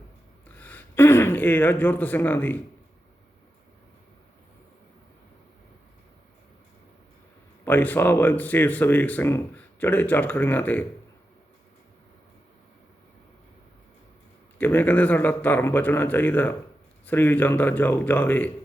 ਇਹ ਆ ਜੁਰਤ ਸਿੰਘਾਂ ਦੀ। ਭਾਈ ਸਾਹਿਬ ਸੇਵ ਸਵੇਕ ਸਿੰਘ ਚੜੇ ਚੜਖੜੀਆਂ ਤੇ। ਕਿਵੇਂ ਕਹਿੰਦੇ ਸਾਡਾ ਧਰਮ ਬਚਣਾ ਚਾਹੀਦਾ? ਸਰੀਰ ਜਾਂਦਾ, ਜਾਊ, ਜਾਵੇ।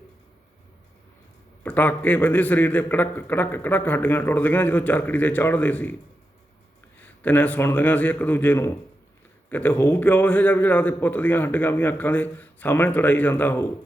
ਪਟਾਕੇ ਪੈਂਦੇ ਸਰੀਰ ਦੇ, ਕੜਕ ਕੜਕ ਕੜਕ ਹੱਡੀਆਂ ਟੁੱਟਦੀਆਂ ਜਦੋਂ ਚਰਕੜੀ ਤੇ ਚਾੜਦੇ ਸੀ। ਤੇ ਨੇ ਸੁਣਦੀਆਂ ਸੀ ਇੱਕ ਦੂਜੇ ਨੂੰ। ਕਿਤੇ ਹੋਊ ਪਿਓ ਇਹ ਜਿਹਾ ਵੀ ਜਿਹੜਾ ਉਹਦੇ ਪੁੱਤ ਦੀਆਂ ਹੱਡੀਆਂ ਵੀ ਅੱਖਾਂ ਦੇ ਸਾਹਮਣੇ ਤੜਾਈ ਜਾਂਦਾ ਹੋਊ।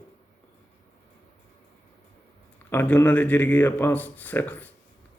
ਅੱਜ ਉਹਨਾਂ ਦੇ ਜਰੀਏ ਆਪਾਂ ਸਿੱਖ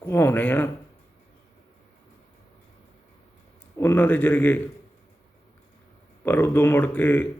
ਕਹਾਉਨੇ ਆ ਉਹਨਾਂ ਦੇ ਜਰੀਏ ਪਰ ਉਦੋਂ ਮੁੜ ਕੇ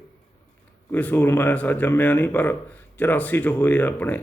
ਕੋਈ ਸੂਰਮਾ ਐਸਾ ਜੰਮਿਆ ਨਹੀਂ, ਪਰ 84 ਚ ਹੋਏ ਆ ਆਪਣੇ।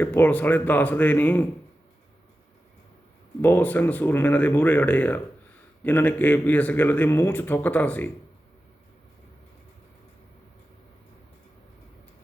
ਇਹ ਪੁਲਿਸ ਵਾਲੇ ਦੱਸਦੇ ਨਹੀਂ। ਬਹੁਤ ਸਿੰਘ ਸੂਰਮੇ ਇਹਨਾਂ ਦੇ ਮੂਹਰੇ ਅੜੇ ਆ, ਜਿਨ੍ਹਾਂ ਨੇ ਕੇਪੀਐਸ ਗਿੱਲ ਦੇ ਮੂੰਹ 'ਚ ਥੁੱਕਤਾ ਸੀ।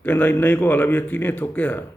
ਕਹਿੰਦਾ ਇੰਨਾ ਹੀ ਕੋਲਾ ਵੀ ਅੱਖੀ ਨੇ ਥੁੱਕਿਆ?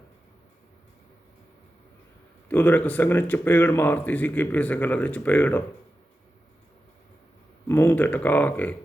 ਤੇ ਉਧਰ ਇੱਕ ਸਿੰਘ ਨੇ ਚਪੇੜ ਮਾਰਤੀ ਸੀ ਕੇਪੀਐਸ ਗਿੱਲ ਦੇ ਚਪੇੜ। ਮੂੰਹ ਤੇ ਟਕਾ ਕੇ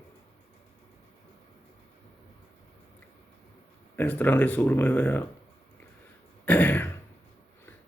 ਇਸ ਤਰ੍ਹਾਂ ਦੇ ਸੂਰਮੇ ਹੋਇਆ।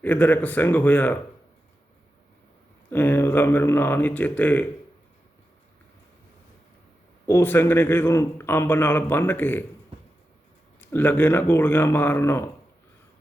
ਇਧਰ ਇੱਕ ਸਿੰਘ ਹੋਇਆ। ਉਹਦਾ ਮੈਨੂੰ ਨਾਂ ਨਹੀਂ, ਚੇਤੇ। ਉਹ ਸਿੰਘ ਨੇ ਕਹੀ ਤੁਹਾਨੂੰ ਅੰਬ ਨਾਲ ਬੰਨ ਕੇ ਲੱਗੇ ਨਾ ਗੋਲੀਆਂ ਮਾਰਨ।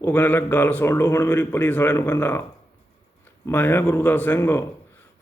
ਉਹ ਕਹਿੰਦਾ, ਲੈ, ਗੱਲ ਸੁਣ ਲਓ, ਹੁਣ ਮੇਰੀ ਪੁਲਿਸ ਵਾਲਿਆਂ ਨੂੰ ਕਹਿੰਦਾ, ਮੈਂ ਆ ਗੁਰੂ ਦਾ ਸਿੰਘ।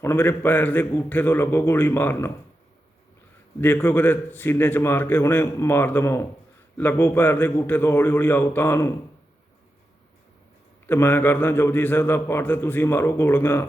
ਹੁਣ ਮੇਰੇ ਪੈਰ ਦੇ ਗੂਠੇ ਤੋਂ ਲੱਗੋ ਗੋਲੀ ਮਾਰਨ। ਦੇਖਿਓ ਕਿਤੇ ਸੀਨੇ 'ਚ ਮਾਰ ਕੇ ਹੁਣੇ ਮਾਰ ਦਵਾਂ। ਲੱਗੋ ਪੈਰ ਦੇ ਗੂਠੇ ਤੋਂ ਹੌਲੀ ਹੌਲੀ ਆਓ ਤਾਂ ਨੂੰ। ਤੇ ਮੈਂ ਕਰਦਾ ਜਪਜੀ ਸਾਹਿਬ ਦਾ ਪਾਠ ਤੇ ਤੁਸੀਂ ਮਾਰੋ ਗੋਲੀਆਂ।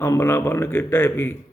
ਅੰਬਲਾ ਬੰਨ ਕੇ ਟੈਪੀ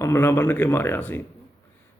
ਅੰਬਲਾ ਬੰਨ ਕੇ ਮਾਰਿਆ ਸੀ।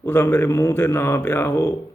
ਉਹਦਾ ਮੇਰੇ ਮੂੰਹ ਤੇ ਨਾਂ ਪਿਆ ਉਹ।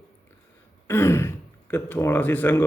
ਕਿੱਥੋਂ ਵਾਲਾ ਸੀ ਸਿੰਘ?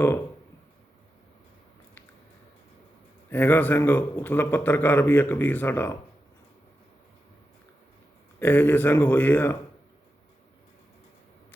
ਹੈਗਾ ਸਿੰਘ, ਉੱਥੋਂ ਦਾ ਪੱਤਰਕਾਰ ਵੀ ਇੱਕ ਵੀਰ ਸਾਡਾ। ਇਹ ਜੇ ਸਿੰਘ ਹੋਏ ਆ।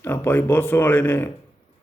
ਆ ਭਾਈ ਬੋਸੋ ਵਾਲੇ ਨੇ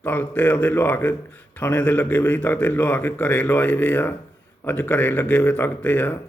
ਤਖਤੇ ਉਹਦੇ ਲਵਾ ਕੇ ਥਾਣੇ ਦੇ ਲੱਗੇ ਵੇ ਸੀ, ਤਖਤੇ ਲਵਾ ਕੇ ਘਰੇ ਲਵਾਏ ਵੇ ਆ। ਅੱਜ ਘਰੇ ਲੱਗੇ ਵੇ ਤਖਤੇ ਆ।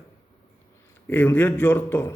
ਇਹ ਹੁੰਦੀ ਆ ਜੁਰਤ।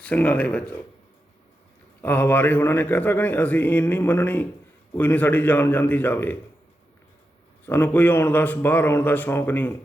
ਸਿੰਘਾਂ ਦੇ ਵਿੱਚ। ਆ ਹਵਾਰੇ ਉਹਨਾਂ ਨੇ ਕਹਿਤਾ ਕਿ ਅਸੀਂ ਇੰਨੀ ਮੰਨਣੀ, ਕੋਈ ਨਹੀਂ ਸਾਡੀ ਜਾਨ ਜਾਂਦੀ ਜਾਵੇ। ਸਾਨੂੰ ਕੋਈ ਆਉਣ ਦਾ, ਬਾਹਰ ਆਉਣ ਦਾ ਸ਼ੌਂਕ ਨਹੀਂ।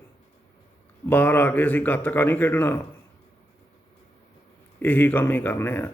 ਬਾਹਰ ਆ ਕੇ ਅਸੀਂ ਗੱਤਕਾ ਨਹੀਂ ਖੇਡਣਾ। ਇਹੀ ਕੰਮ ਹੀ ਕਰਨੇ ਆ।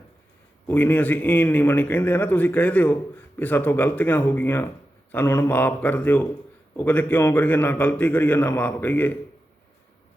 ਕੋਈ ਨਹੀਂ, ਅਸੀਂ ਇਹ ਨਹੀਂ ਮੰਨੀ ਕਹਿੰਦੇ ਆ ਨਾ, ਤੁਸੀਂ ਕਹਿ ਦਿਓ ਵੀ ਸਾਥੋਂ ਗਲਤੀਆਂ ਹੋ ਗਈਆਂ। ਸਾਨੂੰ ਹੁਣ ਮਾਫ ਕਰ ਦਿਓ। ਉਹ ਕਹਿੰਦੇ ਕਿਉਂ ਕਰੀਏ? ਨਾ ਗਲਤੀ ਕਰੀਏ, ਨਾ ਮਾਫ ਕਹੀਏ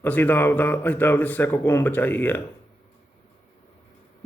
ਅਸੀਂ ਤਾਂ ਆਪਦਾ, ਅਸੀਂ ਤਾਂ ਆਪਦੀ ਸਿੱਖ ਕੌਮ ਬਚਾਈ ਆ।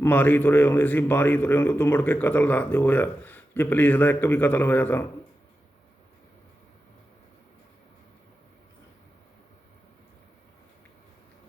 ਮਾਰੀ ਤੁਰੇ ਆਉਂਦੇ ਸੀ ਮਾਰੀ ਤੁਰੇ ਆਉਂਦੇ, ਉਦੋਂ ਮੁੜ ਕੇ ਕਤਲ ਦੱਸਦੇ ਹੋਇਆ ਜੇ ਪੁਲਿਸ ਦਾ ਇੱਕ ਵੀ ਕਤਲ ਹੋਇਆ ਤਾਂ।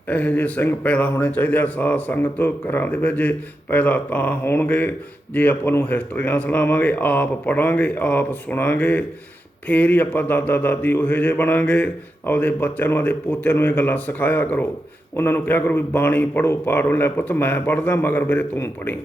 ਇਹੋ ਜਿਹੇ ਸਿੰਘ ਪੈਦਾ ਹੋਣੇ ਚਾਹੀਦੇ ਆ, ਸਾਧ ਸੰਗਤ ਘਰਾਂ ਦੇ ਵਿੱਚ ਜੇ ਪੈਦਾ ਤਾਂ ਹੋਣਗੇ, ਜੇ ਆਪਾਂ ਨੂੰ ਹਿਸਟਰੀਆਂ ਸੁਣਾਵਾਂਗੇ, ਆਪ ਪੜਾਂਗੇ ਆਪ ਸੁਣਾਂਗੇ, ਫੇਰ ਹੀ ਆਪਾਂ ਦਾਦਾ ਦਾਦੀ ਉਹੇ ਜਿਹੇ ਬਣਾਂਗੇ, ਆਪਦੇ ਬੱਚਿਆਂ ਨੂੰ, ਆਪਦੇ ਪੋਤਿਆਂ ਨੂੰ ਇਹ ਗੱਲਾਂ ਸਿਖਾਇਆ ਕਰੋ। ਉਹਨਾਂ ਨੂੰ ਕਿਹਾ ਕਰੋ ਵੀ ਬਾਣੀ ਪੜੋ ਪਾੜੋ ਲੈ ਪੁੱਤ, ਮੈਂ ਪੜਦਾ ਮਗਰ ਮੇਰੇ ਤੂੰ ਪੜੀ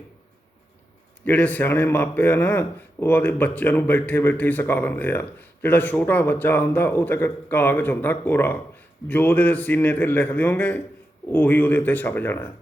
ਜਿਹੜੇ ਸਿਆਣੇ ਮਾਪੇ ਆ ਨਾ, ਉਹ ਆਪਦੇ ਬੱਚਿਆਂ ਨੂੰ ਬੈਠੇ ਬੈਠੇ ਹੀ ਸਿਖਾ ਦਿੰਦੇ ਆ। ਜਿਹੜਾ ਛੋਟਾ ਬੱਚਾ ਹੁੰਦਾ, ਉਹ ਤਾਂ ਇੱਕ ਕਾਗਜ਼ ਹੁੰਦਾ, ਕੋਰਾ। ਜੋ ਉਹਦੇ ਸੀਨੇ ਤੇ ਲਿਖ ਦਿਓਗੇ ਉਹੀ ਉਹਦੇ ਉੱਤੇ ਛਪ ਜਾਣਾ।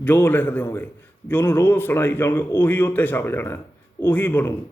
ਜੋ ਲਿਖ ਦਿਓਗੇ ਜੋ ਉਹਨੂੰ ਰੋਜ਼ ਸੁਣਾਈ ਜਾਓਗੇ ਉਹੀ ਉਹ 'ਤੇ ਛਪ ਜਾਣਾ। ਉਹੀ ਬਣੂ।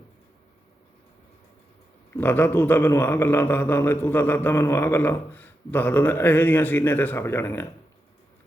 ਦਾਦਾ, ਤੂੰ ਤਾਂ ਮੈਨੂੰ ਆਹ ਗੱਲਾਂ ਦੱਸਦਾ ਹੁੰਦਾ, ਤੂੰ ਤਾਂ ਦਾਦਾ ਮੈਨੂੰ ਆਹ ਗੱਲਾਂ ਦੱਸਦਾ ਇਹੋ ਜਿਹੀਆਂ ਸੀਨੇ ਤੇ ਛਪ ਜਾਣੀਆਂ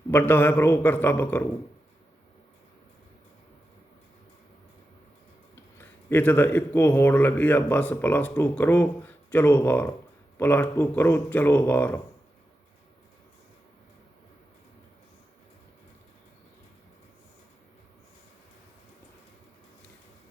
ਵੱਡਾ ਹੋਇਆ ਪਰ ਉਹ ਕਰਤੱਵ ਕਰੂ। ਇੱਥੇ ਤਾਂ ਇੱਕੋ ਹੋੜ ਲੱਗੀ ਆ, ਬਸ ਪਲੱਸ 2 ਕਰੋ, ਚਲੋ ਬਾਹਰ। ਪਲੱਸ 2 ਕਰੋ, ਚਲੋ ਵਾਰ।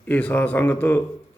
ਇਹ ਸਾਧ ਸੰਗਤ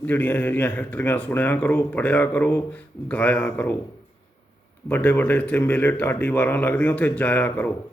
ਜਿਹੜੀਆਂ ਇਹ ਜਿਹੀਆਂ ਹਿਸਟਰੀਆਂ ਸੁਣਿਆ ਕਰੋ ਪੜਿਆ ਕਰੋ, ਗਾਇਆ ਕਰੋ। ਵੱਡੇ ਵੱਡੇ ਇੱਥੇ ਮੇਲੇ ਟਾਡੀ ਵਾਰਾਂ ਲੱਗਦੀਆਂ, ਉੱਥੇ ਜਾਇਆ ਕਰੋ।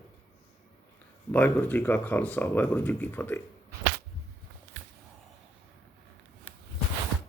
ਵਾਹਿਗੁਰੂ ਜੀ ਕਾ ਖਾਲਸਾ, ਵਾਹਿਗੁਰੂ ਜੀ ਕੀ ਫਤਿਹ।